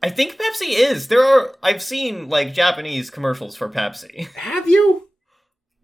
I think Pepsi is. There are. I've seen like Japanese commercials for Pepsi. Have you?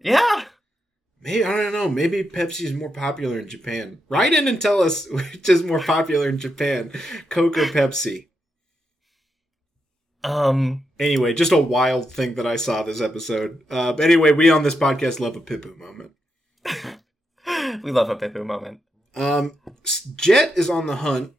yeah. Maybe I don't know. Maybe Pepsi is more popular in Japan. Write in and tell us which is more popular in Japan, Coke or Pepsi. Um. Anyway, just a wild thing that I saw this episode. Uh, but anyway, we on this podcast love a Pippu moment. we love a Pippo moment. Um, Jet is on the hunt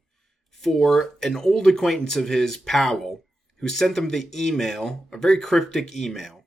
for an old acquaintance of his, Powell, who sent him the email, a very cryptic email,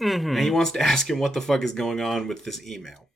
Mm-hmm. and he wants to ask him what the fuck is going on with this email.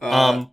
Uh, Um,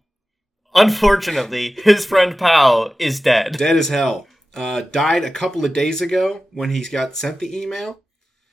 unfortunately, his friend Powell is dead. dead as hell. Uh, died a couple of days ago when he got sent the email.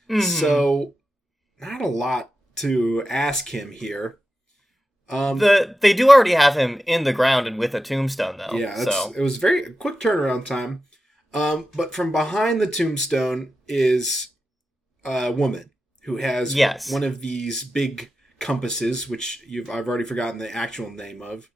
Mhm. So, not a lot to ask him here. Um, the they do already have him in the ground and with a tombstone though. yeah, so it was very quick turnaround time. Um, but from behind the tombstone is a woman, who has Yes. one of these big compasses, which you've I've already forgotten the actual name of.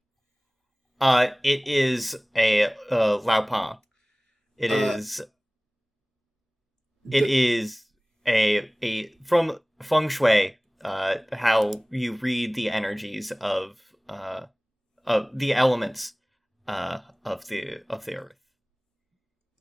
Uh, it is a uh, Laopan. It Uh, is. It The- is a a from feng shui. Uh, how you read the energies of uh, of the elements, uh, of the of the earth.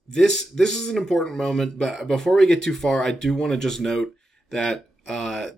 this this is an important moment but before we get too far i do want to just note that uh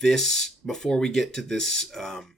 this before we get to this um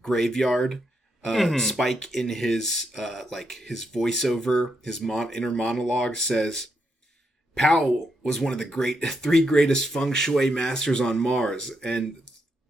graveyard uh Mhm. spike in his uh like his voiceover his mon- inner monologue says powell was one of the great three greatest feng shui masters on mars and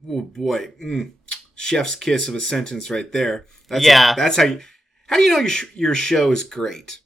oh boy mm, chef's kiss of a sentence right there that's Yeah. that's how you how do you know your, sh- your show is great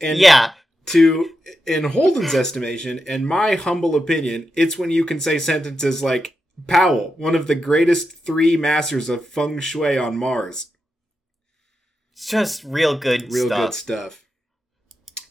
and yeah, to in Holden's estimation and my humble opinion, it's when you can say sentences like Powell, one of the greatest three masters of feng shui on Mars. It's just real good Real stuff. good stuff.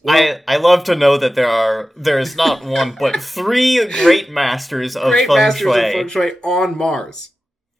Well, I I love to know that there are there's not one but three great masters of great feng masters shui, of feng shui on Mars.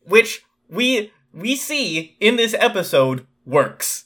which we we see in this episode works.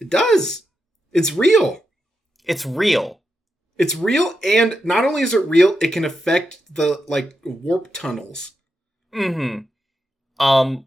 It does. It's real. It's real. It's real, and not only is it real, it can affect the like warp tunnels. Mm-hmm. Um,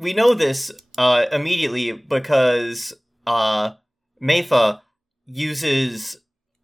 we know this uh immediately because uh Meifa uses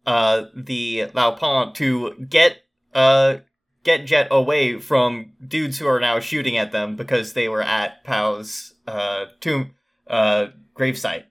uh the Laopan to get uh get Jet away from dudes who are now shooting at them because they were at Pow's uh tomb uh gravesite.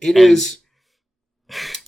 It And- is.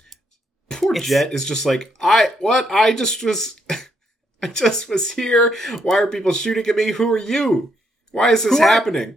Poor It's- Jet is just like I. What I just was. I just was here. Why are people shooting at me? Who are you? Why is this Who are- happening?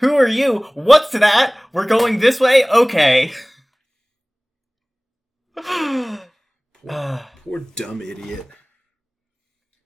Who are you? What's that? We're going this way? Okay. Ah. Poor dumb idiot.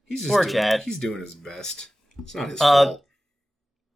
He's just Poor doing, Jet. He's doing his best. It's not his Uh, fault.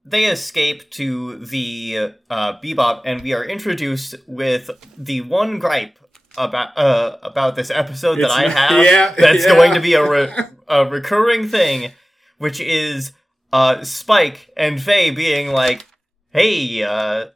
they escape to the uh, Bebop, and we are introduced with the one gripe about uh, about this episode that It's I not- have. yeah, that's yeah. going to be a, re- a recurring thing, which is uh, Spike and Faye being like, "Hey, uh,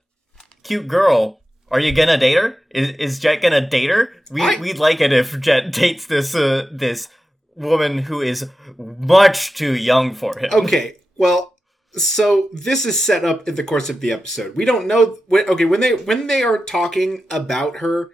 cute girl." Are you gonna date her? Is is Jet gonna date her? We I- we'd like it if Jet dates this uh, this woman who is much too young for him. Okay, well, so this is set up in the course of the episode. We don't know. When, okay, when they when they are talking about her,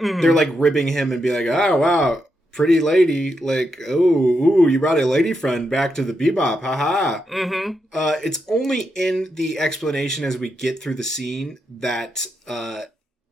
Mhm. they're like ribbing him and be like, "Oh wow, pretty lady! Like, oh, ooh, you brought a lady friend back to the bebop, haha." Mm-hmm. Uh, it's only in the explanation as we get through the scene that uh,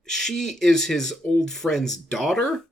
she is his old friend's daughter,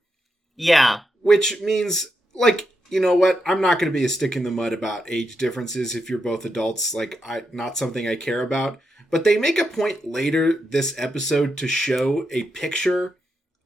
Yeah. which means like. You know what? I'm not going to be a stick in the mud about age differences if you're both adults. Like, I not something I care about. But they make a point later this episode to show a picture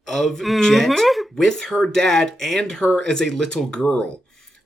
of Jet Mhm. with her dad and her as a little girl.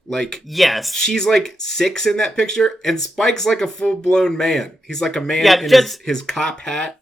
Like Yes. she's like six in that picture, and Spike's like a full blown man. He's like a man Yeah, in his, Jet's- his cop hat.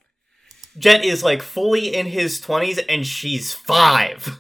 Jet is like fully in his 20s and she's 5.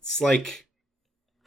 It's like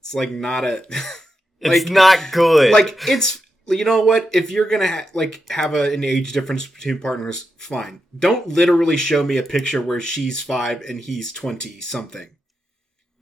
it's like not a it's Like- not good. like it's you know what if you're gonna ha- like have a, an age difference between partners fine don't literally show me a picture where she's five and he's 20 something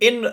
in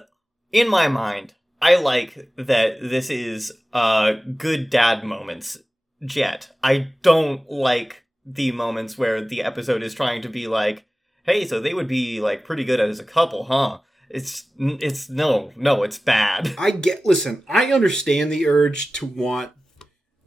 in my mind, I like that this is uh good dad moments Jet. I don't like the moments where the episode is trying to be like, "Hey, so they would be like pretty good as a couple, huh?" It's it's no, no, it's bad. I get listen, I understand the urge to want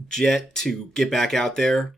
Jet to get back out there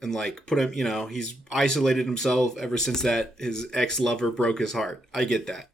and like put him, you know, he's isolated himself ever since that his ex-lover broke his heart. I get that.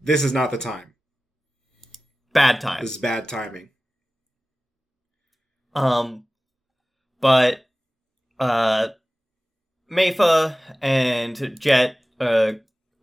This is not the time. Bad time. This is bad timing. Um, but uh, Meifa and Jet uh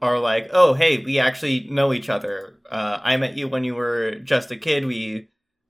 are like, oh hey, we actually know each other. Uh, I met you when you were just a kid. We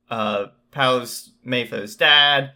uh, Pao's Meifa's dad.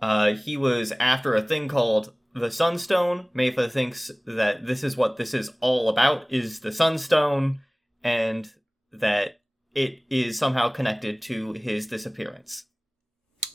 Uh, he was after a thing called the Sunstone. Meifa thinks that this is what this is all about: is the Sunstone, and that it is somehow connected to his disappearance.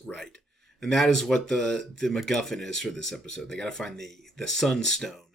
Right. And that is what the the MacGuffin is for this episode. They got to find the the Sunstone,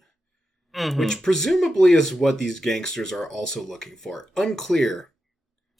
Mhm. which presumably is what these gangsters are also looking for. Unclear.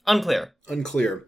unclear. Unclear.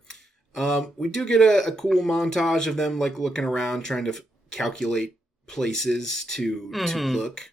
Um, we do get a, a cool montage of them like looking around, trying to f- calculate places to to Mhm. look.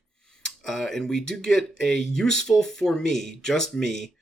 Uh, and we do get a useful for me, just me,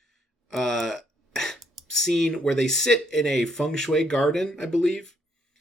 uh, scene where they sit in a feng shui garden, I believe.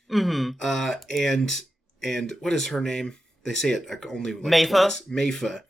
hmm Uh, and and what is her name? They say it like, only like twice. Meifa.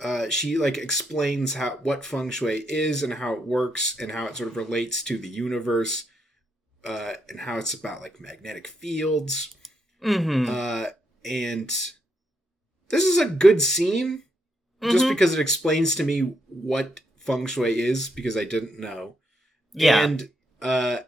Uh, she like explains how what feng shui is and how it works and how it sort of relates to the universe, uh, and how it's about like magnetic fields. hmm Uh, and this is a good scene just Mhm. because it explains to me what feng shui is because I didn't know. yeah. And uh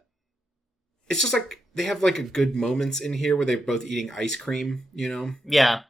it's just like they have like a good moments in here where they're both eating ice cream, you know. yeah.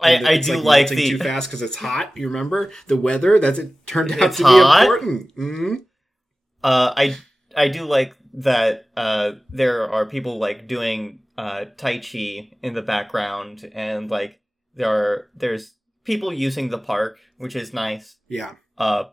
I, And I do like, like the too fast because it's hot. You remember the weather? That's it turned out It's to hot? be important. hmm Uh, I I do like that. Uh, there are people like doing uh tai chi in the background, and like there are there's people using the park, which is nice. Yeah, Uh,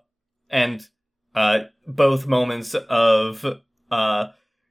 and uh, both moments of uh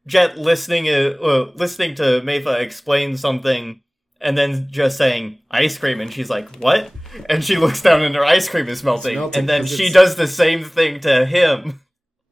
Jet listening uh, uh listening to Meifa explain something. And then just saying ice cream, and she's like, "What?" And she looks down, and her ice cream is melting. melting, and then she does the same thing to him.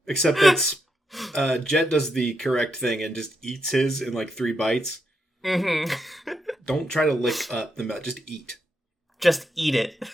except it's uh Jet does the correct thing and just eats his in like three bites. Mm-hmm. Don't try to lick up the mouth. Just eat. just eat it.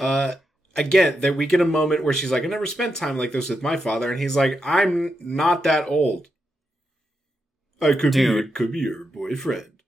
Uh, again, that we get a moment where she's like, "I never spent time like this with my father," and he's like, "I'm not that old. I could be, could be your boyfriend."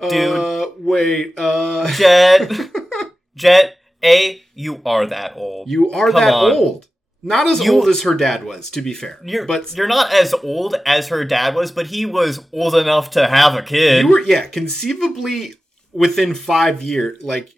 Dude. uh, wait, uh, Jet, Jet, A, you are that old. you are Come that on. old. Not as You- old as her dad was, to be fair. You're, but you're not as old as her dad was, but he was old enough to have a kid. you were, yeah, conceivably within five years. Like,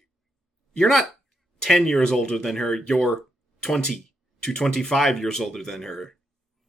you're not ten years older than her. You're twenty to twenty-five years older than her.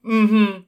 mm-hmm.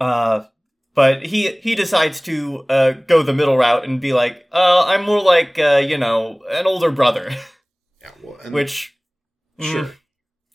Uh, but he he decides to uh go the middle route and be like, uh, I'm more like uh, you know, an older brother, Yeah, well, and which sure. mm,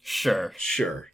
sure, Sure.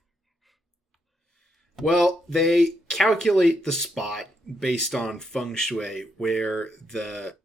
Well, they calculate the spot based on feng shui where the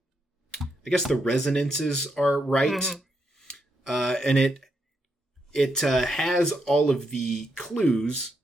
I guess the resonances are right. Mhm. Uh, and it it uh, has all of the clues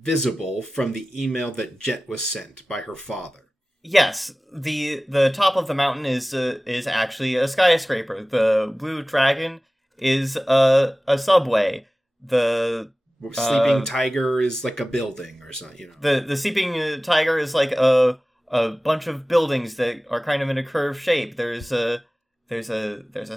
visible from the email that Jet was sent by her father. Yes, the the top of the mountain is uh, is actually a skyscraper. The blue dragon is a a subway. The Sleeping Uh, Tiger is like a building or something, you know. the the sleeping tiger is like a a bunch of buildings that are kind of in a curved shape. There's a there's a there's a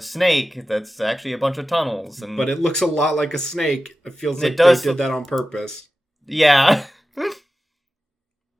snake that's actually a bunch of tunnels and but it looks a lot like a snake. It feels It like does they did that on purpose. Yeah.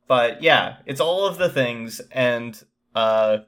but yeah, it's all of the things and uh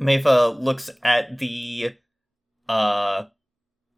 Meifa looks at the uh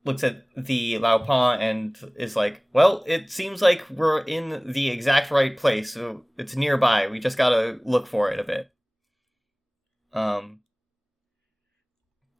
looks at the Laopan and is like, "Well, it seems like we're in the exact right place. So it's nearby. We just got to look for it a bit." Um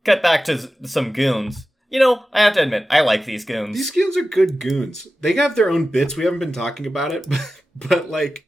Cut back to some goons. You know, I have to admit, I like these goons. These goons are good goons. They have their own bits. We haven't been talking about it, but, but like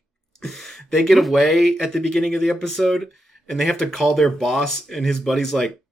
they get away at the beginning of the episode and they have to call their boss and his buddy's like,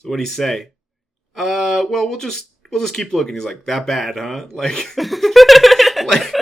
"So what do you say?" Uh, well, we'll just we'll just keep looking. He's like, "That bad, huh?" Like like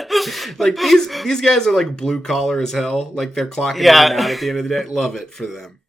like these these guys are like blue collar as hell. Like they're clocking Yeah. in and out at the end of the day. Love it for them.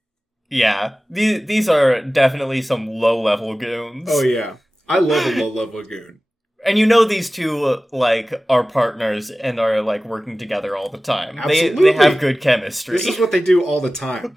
Yeah, these these are definitely some low level goons. Oh yeah. I love a low level goon. and you know these two like are partners and are like working together all the time. They they have good chemistry. This is what they do all the time.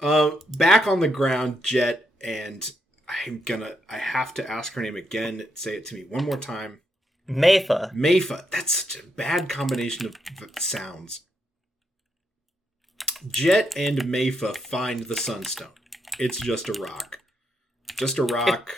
Um, back on the ground, Jet, and I'm gonna, I have to ask her name again. Say it to me one more time. Meifa. Meifa. That's such a bad combination of sounds. Jet and Meifa find the Sunstone. It's just a rock. Just a rock.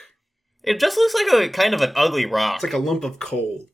It just looks like a kind of an ugly rock. It's like a lump of coal.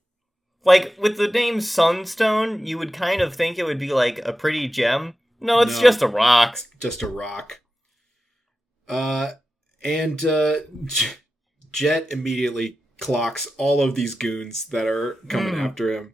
Like with the name Sunstone, you would kind of think it would be like a pretty gem. No, it's No. just a rock. just a rock. Uh, and uh, Jet immediately clocks all of these goons that are coming Mm. after him.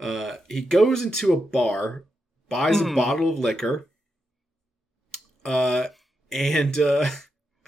Uh, he goes into a bar, buys a Mm. bottle of liquor, uh, and uh,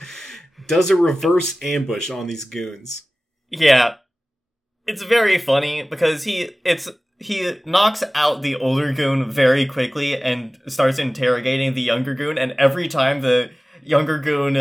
does a reverse ambush on these goons. Yeah. It's very funny because he it's he knocks out the older goon very quickly and starts interrogating the younger goon and every time the younger goon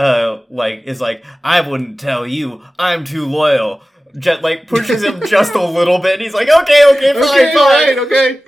uh like is like I wouldn't tell you I'm too loyal Jet like pushes him just a little bit and he's like okay okay fine okay, fine fine, okay.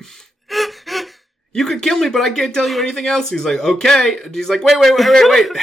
You could kill me, but I can't tell you anything else. He's like, okay. And he's like, wait, wait, wait, wait, wait.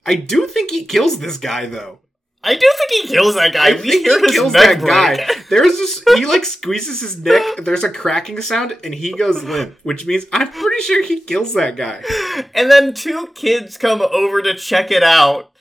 I do think he kills this guy though. I do think he kills that guy I we think hear he his kills neck that guy. There's this he like squeezes his neck, there's a cracking sound, and he goes limp, which means I'm pretty sure he kills that guy. and then two kids come over to check it out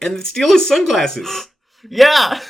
And steal his sunglasses. yeah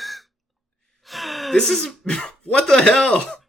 This is what the hell?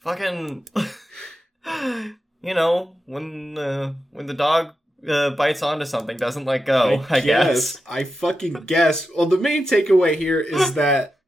fucking you know when uh, when the dog uh, bites onto something doesn't let go i, guess I fucking guess. Well, the main takeaway here is that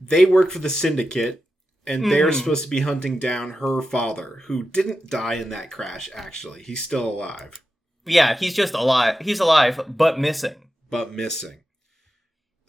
they work for the syndicate and they're Mhm. supposed to be hunting down her father, who didn't die in that crash, actually. He's still alive, yeah he's just alive he's alive but missing but missing.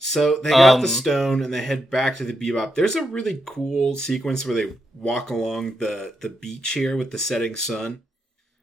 So they got Um, the stone and they head back to the bebop. There's a really cool sequence where they walk along the, the beach here with the setting sun.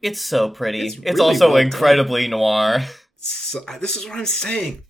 It's so pretty It's it's, really also well done. incredibly noir So, this is what I'm saying.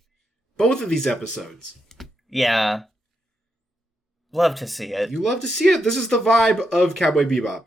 Both of these episodes. yeah love to see it You love to see it. This is the vibe of Cowboy Bebop.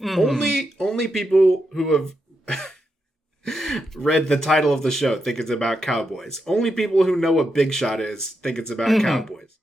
Mhm. Only only people who have read the title of the show think it's about cowboys. Only people who know what Big Shot is think it's about Mhm. cowboys.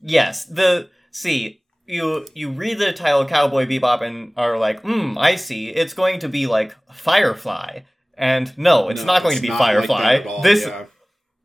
Yes, the see you you read the title Cowboy Bebop and are like, hmm, I see. It's going to be like Firefly, and no, it's No, not going to be like Firefly. all, this yeah.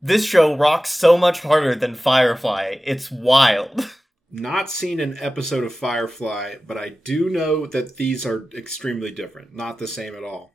this show rocks so much harder than Firefly. It's wild. not seen an episode of Firefly, but I do know that these are extremely different. Not the same at all.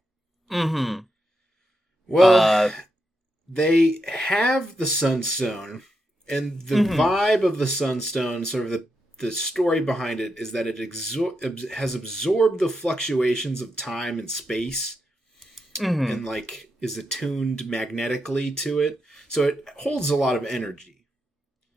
mm-hmm. Well, uh, they have the Sunstone, and the Mhm. vibe of the Sunstone, sort of the the story behind it, is that it exor- has absorbed the fluctuations of time and space, mhm. and like is attuned magnetically to it, so it holds a lot of energy.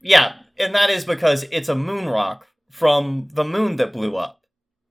yeah, and that is because it's a moon rock from the moon that blew up.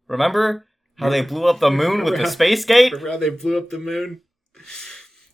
Remember how they blew up the moon with the space gate? Remember how they blew up the moon?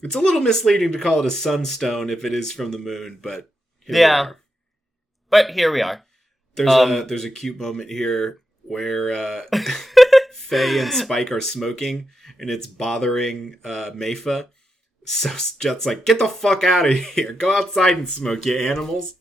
It's a little misleading to call it a sunstone if it is from the moon, but here we Yeah. are. But here we are. There's Um, a there's a cute moment here where uh, Faye and Spike are smoking, and it's bothering uh, Meifa. So Jet's like, "Get the fuck out of here! Go outside and smoke, you animals!"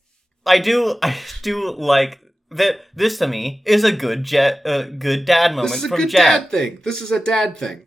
I do I do like that this to me is a good jet uh, good dad moment This is a from good Jet. dad thing. This is a dad thing.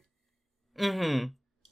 Mm-hmm.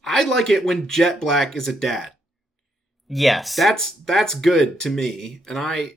I like it when Jet Black is a dad. Yes. That's that's good to me, and I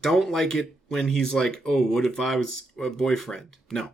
don't like it when he's like, "Oh, what if I was a boyfriend?" No,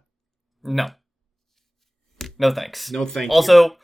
no. No thanks. no, thank you. Also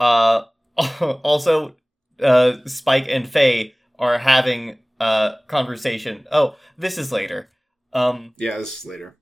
uh also uh Spike and Faye are having a conversation. Oh, this is later. Um yeah, this is later.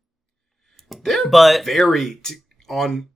They're but very t- on.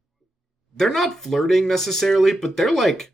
They're not flirting necessarily, but they're like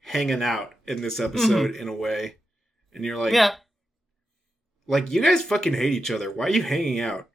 hanging out in this episode in a way, and you're like, yeah, like you guys fucking hate each other. Why are you hanging out?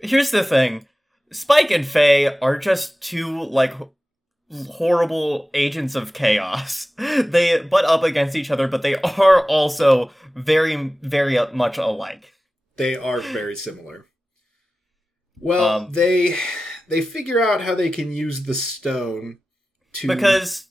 here's the thing. Spike and Faye are just two like horrible agents of chaos. They butt up against each other, but they are also very very much alike. They are very similar. Well, Um, they they figure out how they can use the stone to because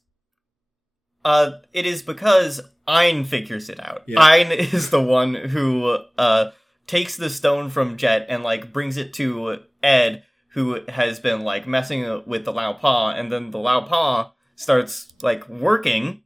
uh it is because Ein figures it out. Yeah. Ein is the one who uh takes the stone from Jet and like brings it to Ed who has been like messing with the Lao Pa and then the Lao Pa starts like working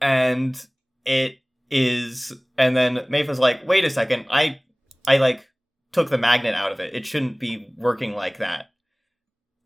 and it is and then Meifa's like, wait a second, I I like took the magnet out of it. It shouldn't be working like that.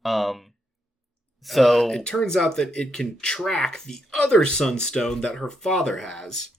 Um so Uh, it turns out that it can track the other sunstone that her father has,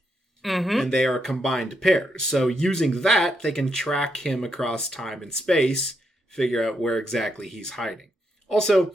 mhm. and they are a combined pairs. So using that, they can track him across time and space, figure out where exactly he's hiding. Also,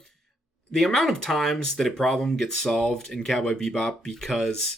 the amount of times that a problem gets solved in Cowboy Bebop because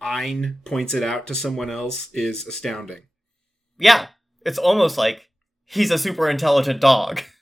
Ein points it out to someone else is astounding. Yeah, it's almost like he's a super intelligent dog.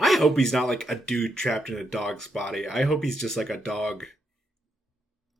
I hope he's not like a dude trapped in a dog's body. I hope he's just like a dog,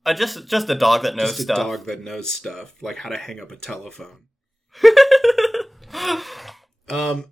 Uh, just just a dog that knows just a stuff. dog that knows stuff, like how to hang up a telephone. Um,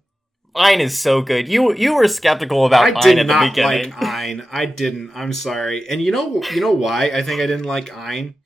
Ein is so good. You you were skeptical about I Ein at the beginning. like Ein. I didn't. I'm sorry. And you know, you know why I think I didn't like Ein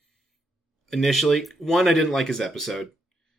initially. One, I didn't like his episode.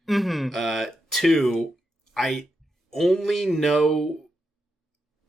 hmm Uh, two, I only know.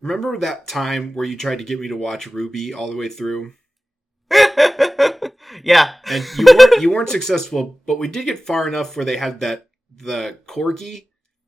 Remember that time where you tried to get me to watch Ruby all the way through, yeah. and you weren't you weren't successful. But we did get far enough where they had that the corgi,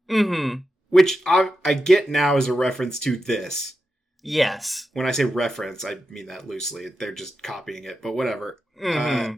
hmm which I I get now as a reference to this. Yes. When I say reference, I mean that loosely. They're just copying it, but whatever. hmm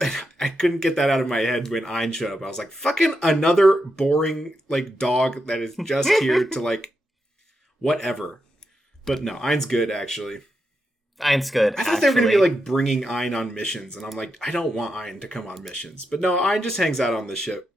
I couldn't get that out of my head when Ein showed up. I was like, fucking another boring like dog that is just here to like whatever. But no, Ein's good actually. Ein's good. I thought they were gonna be like bringing Ein on missions, and I'm like, I don't want Ein to come on missions. But no, Ein just hangs out on the ship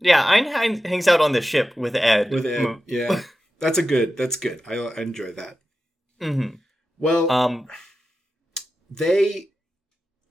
Yeah, Ein hangs out on the ship with Ed. with Ed. Yeah, that's a good. That's good. I, I enjoy that. hmm Well, Um. they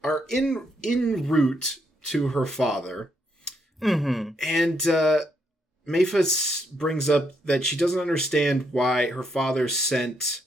are in in route to her father. mm-hmm. And uh, Maphis brings up that she doesn't understand why her father sent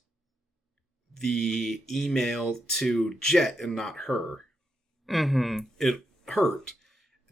the email to Jet and not her. hmm It hurt.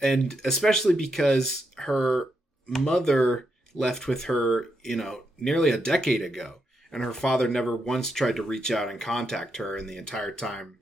And especially because her mother left with her, you know, nearly a decade ago. And her father never once tried to reach out and contact her in the entire time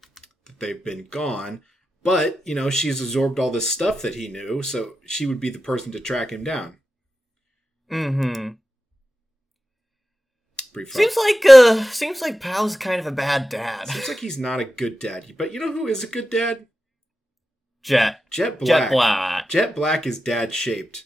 that they've been gone. But, you know, she's absorbed all this stuff that he knew, so she would be the person to track him down. Hmm Brief Seems like uh, seems like Pao's kind of a bad dad. Seems like he's not a good dad. But you know who is a good dad? Jet, Jet Black. Jet Black. Jet Black is dad shaped.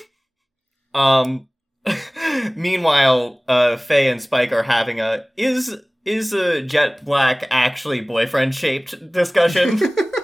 Um. meanwhile, uh, Faye and Spike are having a is is a Jet Black actually boyfriend shaped discussion.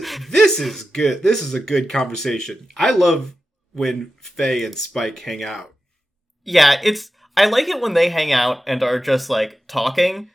this is this is good. This is a good conversation. I love when Faye and Spike hang out. yeah, it's I like it when they hang out and are just like talking.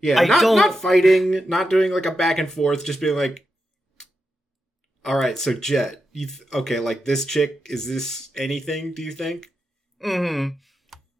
Yeah, I not don't- not fighting, not doing like a back and forth, just being like, "All right, so Jet, you th- okay? Like this chick, is this anything? Do you think?" Mm hmm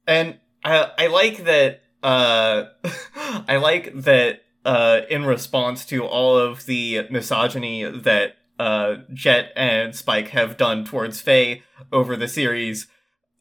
And I I like that. Uh, I like that. Uh, in response to all of the misogyny that uh Jet and Spike have done towards Faye over the series,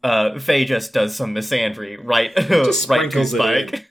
uh, Faye just does some misandry right, Just right to sprinkles it in. Spike.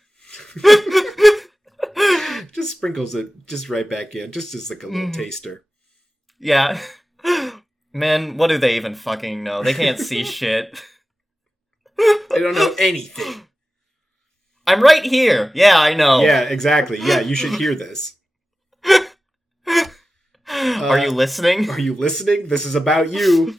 just sprinkles it just right back in, just as like a little Mhm. taster. yeah. Man, what do they even fucking know? They can't see shit. They don't know anything. I'm right here. Yeah, I know. Yeah, exactly. Yeah, you should hear this. Are you listening? Are you listening? This is about you.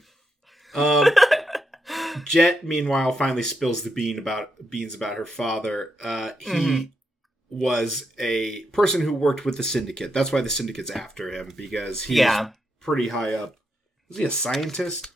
Um, Jet, meanwhile, finally spills the bean about beans about her father. Uh, he Mhm. was a person who worked with the syndicate. That's why the syndicate's after him because he's yeah. pretty high up. Was he a scientist?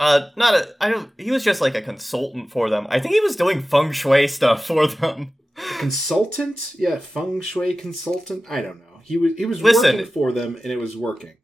Uh, not a. I don't. He was just like a consultant for them. I think he was doing feng shui stuff for them. A consultant? Yeah, feng shui consultant. I don't know. He was he was Listen. working for them, and it was working.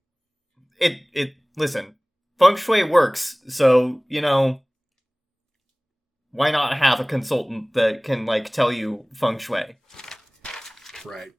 It. It. Listen, feng shui works. So you know, why not have a consultant that can like tell you feng shui? Right,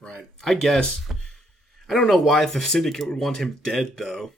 right. I guess. I don't know why the syndicate would want him dead, though.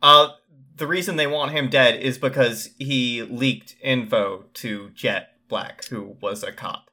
Uh, the reason they want him dead is because he leaked info to Jet Black, who was a cop.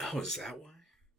Oh, is that why?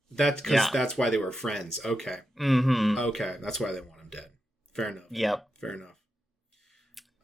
That's because Yeah. that's why they were friends. Okay, Mm-hmm. okay, that's why they want him dead. Fair enough. Yep. Fair enough.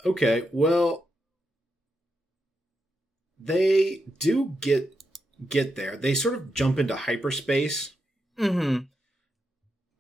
Okay, well, they do get get there. They sort of jump into hyperspace, Mm-hmm.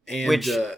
and Which- uh,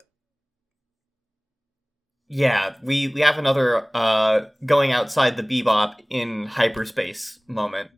Yeah, we we have another uh going outside the bebop in hyperspace moment,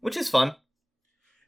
which is fun.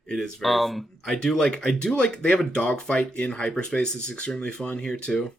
it is very. Um, fun. I do like. I do like. They have a dogfight in hyperspace. It's extremely fun here too.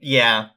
Yeah.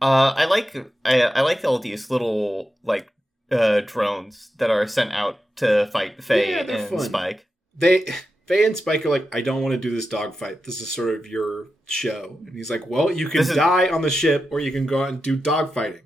Uh, I like I I like all these little like uh drones that are sent out to fight Faye Yeah, and fun. Spike. They. Faye and Spike are like, I don't want to do this dogfight. This is sort of your show. And he's like, Well, you can is- die on the ship, or you can go out and do dogfighting.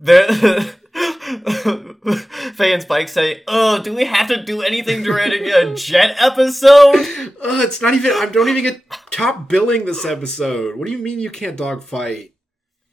The Faye and Spike say, "Oh, do we have to do anything during a jet episode?" Uh, it's not even. I don't even get top billing this episode. What do you mean you can't dogfight?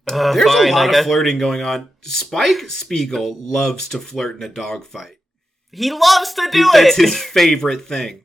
Uh, There's fine, a lot of flirting going on. Spike Spiegel loves to flirt in a dogfight. He loves to do it! That's his favorite thing.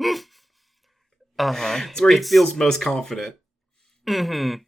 Uh-huh. It's where he feels most confident. Mm-hmm.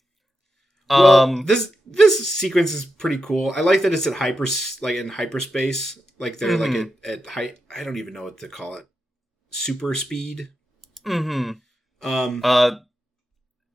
Well, Um. this this sequence is pretty cool. I like that it's at hyper like in hyperspace, like they're like Mhm. at, at height. I don't even know what to call it. Super speed. mm-hmm. Um, Uh,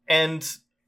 and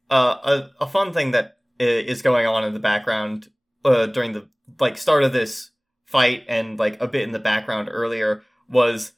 uh, a, a fun thing that is going on in the background uh, during the like start of this fight and like a bit in the background earlier was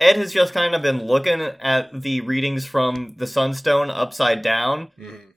Ed has just kind of been looking at the readings from the Sunstone upside down, mhm.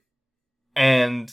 and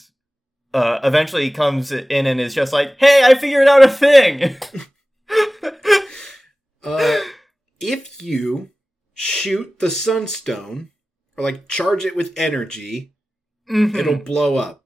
uh, eventually he comes in and is just like, "Hey, I figured out a thing." Uh, if you shoot the sunstone or like charge it with energy, Mhm. it'll blow up.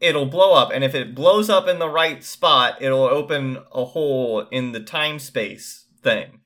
It'll blow up and if it blows up in the right spot it'll open a hole in the time space thing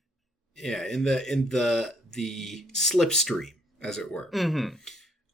Yeah, in the in the the slipstream, as it were. mm-hmm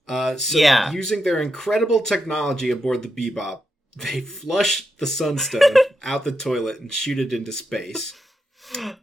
Uh, so Yeah. using their incredible technology aboard the Bebop, they flush the sunstone out the toilet and shoot it into space.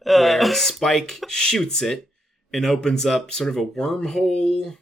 Where Uh, Spike shoots it and opens up sort of a wormhole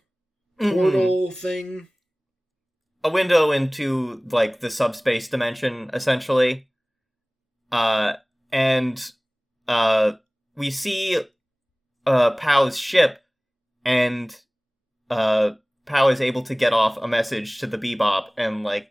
mhm. portal thing. A window into like the subspace dimension essentially uh and uh we see uh Pao's ship and uh Pow is able to get off a message to the Bebop and like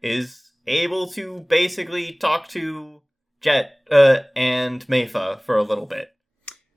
is able to basically talk to Jet uh and Meifa for a little bit.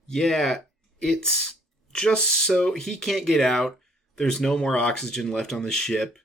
Yeah, it's just so he can't get out. There's no more oxygen left on the ship.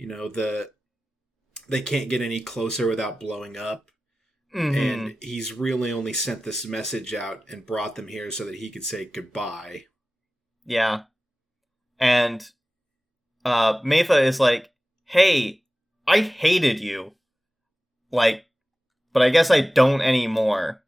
You know, the they can't get any closer without blowing up. Mhm. And he's really only sent this message out and brought them here so that he could say goodbye. Yeah. And uh is like, "Hey, I hated you." Like, but I guess I don't anymore.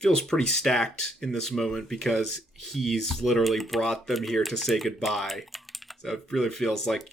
Feels pretty stacked in this moment because he's literally brought them here to say goodbye. So it really feels like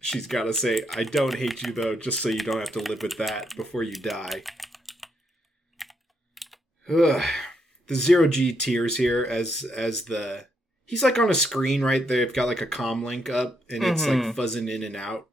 she's got to say, I don't hate you though, just so you don't have to live with that before you die. Ugh. The zero G tears here as as the he's like on a screen right they've got like a com link up and it's like Mhm. fuzzing in and out.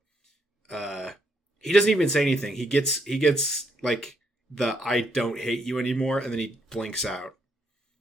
Uh he doesn't even say anything. He gets he gets like the I don't hate you anymore and then he blinks out.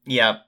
Yep.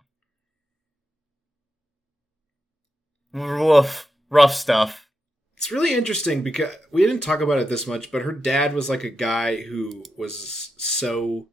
Rough, rough stuff. It's really interesting because we didn't talk about it this much, but her dad was like a guy who was so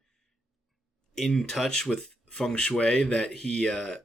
in touch with feng shui that he uh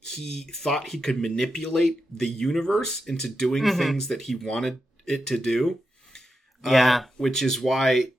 he thought he could manipulate the universe into doing Mhm. things that he wanted it to do. Uh, Yeah. which is why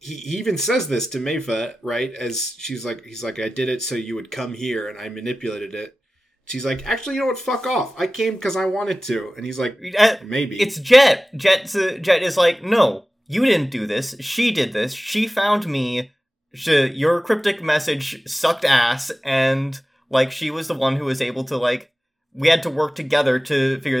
he, he even says this to Meifa, right? As she's like, he's like, I did it so you would come here, and I manipulated it. She's like, actually, you know what? Fuck off. I came because I wanted to, and he's like, Uh, maybe It's Jet. Jet's, uh, Jet is like, no, you didn't do this. She did this. She found me. She, your cryptic message sucked ass, and like she was the one who was able to like. We had to work together to figure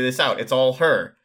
this out. It's all her.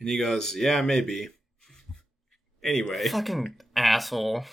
And he goes, Yeah, maybe. Anyway, Fucking asshole.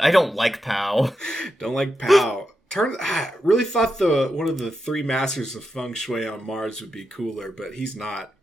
I don't like Pao. don't like Pao. Turn really thought the one of the three masters of feng shui on Mars would be cooler, but he's not.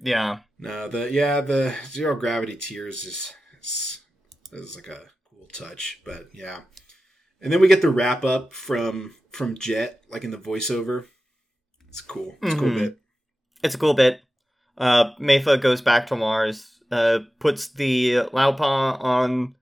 Yeah. No, the yeah, the zero gravity tears is is, is like a cool touch, but yeah. And then we get the wrap up from from Jet, like in the voiceover. It's cool. It's a cool Mhm. bit. It's a cool bit. Uh, Meifa goes back to Mars, uh, puts the Laupa on,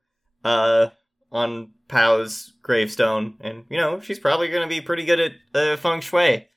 uh, on Pao's gravestone, and, you know, she's probably gonna be pretty good at, uh, feng shui.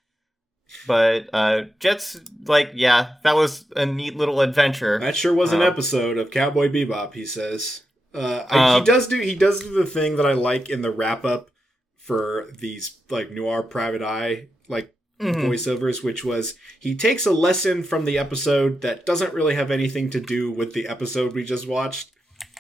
But, uh, Jet's like, yeah, that was a neat little adventure. That sure was an Um, episode of Cowboy Bebop. He says. Uh, I- Um, he does do he does do the thing that I like in the wrap up for these like noir private eye like Mhm. voiceovers, which was he takes a lesson from the episode that doesn't really have anything to do with the episode we just watched,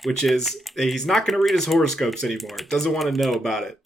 which is he's not going to read his horoscopes anymore. Doesn't want to know about it.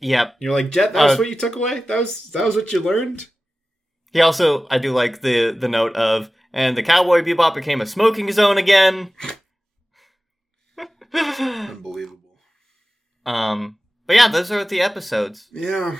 Yep. You're like, Jet, that was Uh, what you took away. That was that was what you learned. He also, I do like the, the note of, and the Cowboy Bebop became a smoking zone again. Unbelievable. um, but yeah, those are the episodes. Yeah.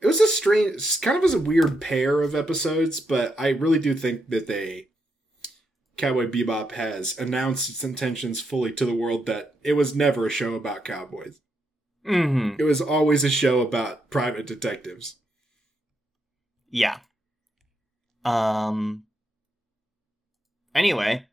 It was a strange, kind of was a weird pair of episodes, but I really do think that they, Cowboy Bebop has announced its intentions fully to the world that it was never a show about cowboys. Mm-hmm. It was always a show about private detectives. Yeah. Um. Anyway,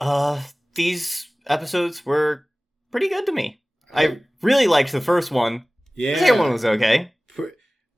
uh, these episodes were pretty good to me. I really liked the first one. yeah. The second one was okay. Pu-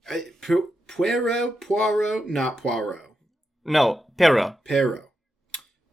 I- Pu- Poirot, Poirot, not Poirot. No, Pero. Perro.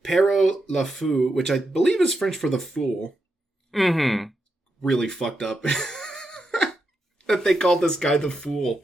Pierrot LeFou, which I believe is French for the fool. Mm-hmm. really fucked up that they called this guy the fool.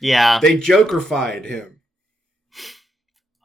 Yeah. They jokerfied him.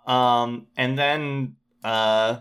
Um, and then uh,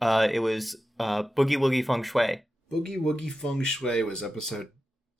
uh, it was uh Boogie Woogie Feng Shui. Boogie Woogie Feng Shui was episode,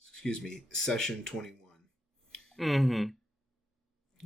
excuse me, session 21. Mm-hmm.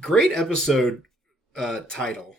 Great episode uh, title,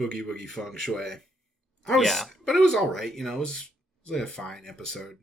Boogie Woogie Feng Shui. I was, Yeah. but it was all right. You know, it was, it was like a fine episode.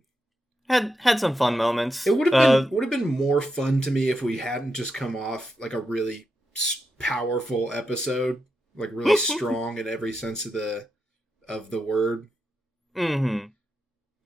Had had some fun moments. It would have Uh, been would have been more fun to me if we hadn't just come off like a really powerful episode, like really strong in every sense of the of the word. mm-hmm.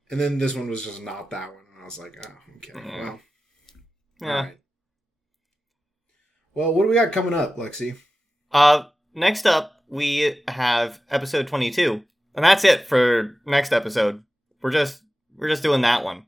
And then this one was just not that one, and I was like, oh, okay, Yeah. well, Yeah. all right. Well, what do we got coming up, Lexi? Uh, next up, we have episode 22. And that's it for next episode. We're just we're just doing that one.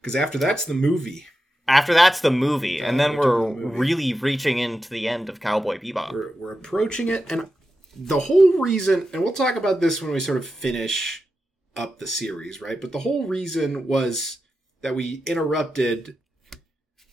Because after that's the movie. After that's the movie, and then we're we're the really reaching into the end of Cowboy Bebop. We're, we're approaching it, and the whole reason, and we'll talk about this when we sort of finish up the series, right? But the whole reason was that we interrupted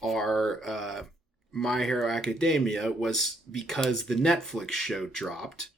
our uh, My Hero Academia was because the Netflix show dropped,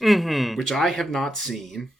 Mm-hmm. which I have not seen,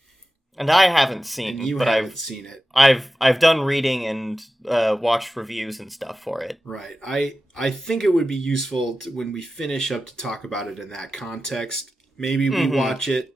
And I haven't seen, and you but haven't I've seen it. I've I've done reading and uh, watched reviews and stuff for it. Right. I I think it would be useful to, when we finish up to talk about it in that context. Maybe we Mhm. watch it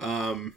um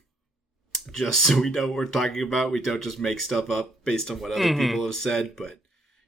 just so we know what we're talking about. We don't just make stuff up based on what other Mhm. people have said, but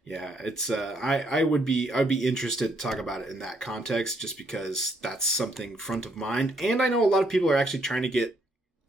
yeah, it's uh I I would be I'd be interested to talk about it in that context just because that's something front of mind. And I know a lot of people are actually trying to get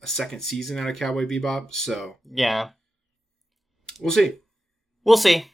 a second season out of Cowboy Bebop, so Yeah, we'll see. we'll see.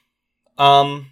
Um,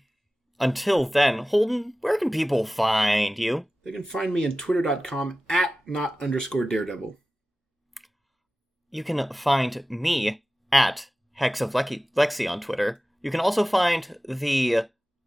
until then, Holden, where can people find you? They can find me in twitter.com at not underscore daredevil. you can find me at Hex of Lexi, Lexi on Twitter. You can also find the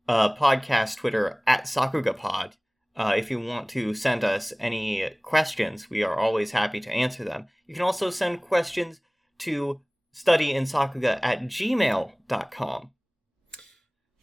uh, podcast Twitter at SakugaPod. Uh, if you want to send us any questions, we are always happy to answer them. You can also send questions to studyinsakuga at gmail.com.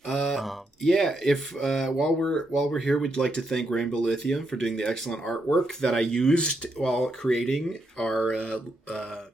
Uh, Um, yeah, if uh, while we're while we're here, we'd like to thank Rainbow Lithium for doing the excellent artwork that I used while creating our uh, uh,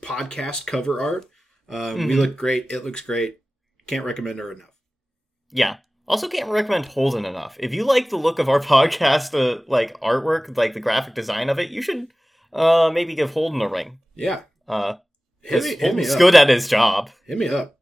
podcast cover art. Um, We Mhm. look great. It looks great. Can't recommend her enough. yeah. Also, can't recommend Holden enough. If you like the look of our podcast, uh, like artwork, like the graphic design of it, you should uh, maybe give Holden a ring. Yeah, Uh, hit me, hit me good at his job. Hit me up.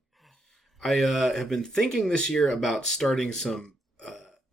I uh, have been thinking this year about starting some uh,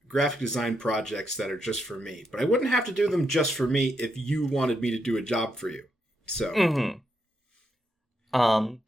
graphic design projects that are just for me, but I wouldn't have to do them just for me if you wanted me to do a job for you. So, Mm-hmm. Um.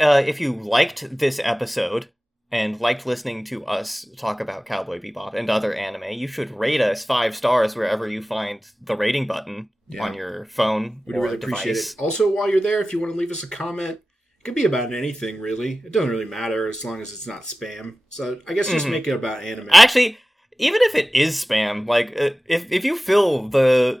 Uh, if you liked this episode and liked listening to us talk about Cowboy Bebop and other anime, you should rate us five stars wherever you find the rating button Yeah. on your phone we'd or really appreciate it. Also, while you're there, if you want to leave us a comment, it could be about anything really. It doesn't really matter as long as it's not spam. So, I guess just Mhm. make it about anime. Actually, even if it is spam, like uh, if if you fill the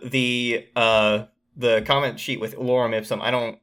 the uh the comment sheet with lorem ipsum, I don't.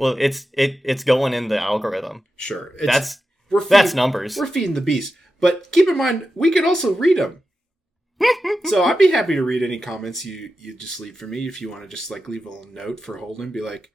Well, it's it it's going in the algorithm. sure, it's, that's we're that's numbers. We're feeding the beast. But keep in mind, we could also read them. so I'd be happy to read any comments you you just leave for me if you want to just like leave a little note for Holden. Be like,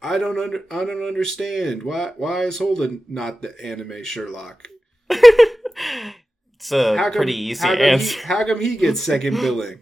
I don't under I don't understand why why is Holden not the anime Sherlock? it's a How come, pretty easy how come answer. He, how come he gets second billing?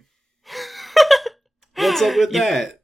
What's up with You- that?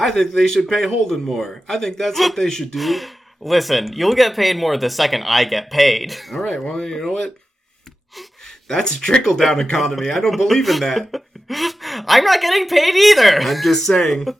I think they should pay Holden more. I think that's what they should do. Listen, you'll get paid more the second I get paid. All right, well, you know what? That's a trickle down economy. I don't believe in that. I'm not getting paid either. I'm just saying.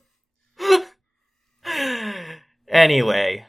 anyway,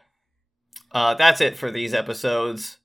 uh, that's it for these episodes.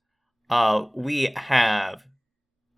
Uh, we have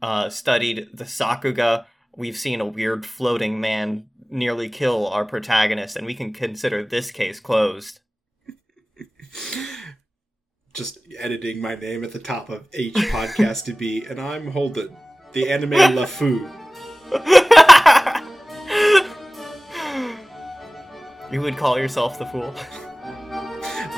uh, studied the Sakuga. We've seen a weird floating man nearly kill our protagonist, and we can consider this case closed. Just editing my name at the top of each podcast to be, and I'm Holden, the anime LeFou. you would call yourself the fool.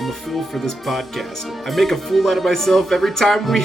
I'm a fool for this podcast. I make a fool out of myself every time we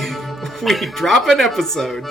we drop an episode.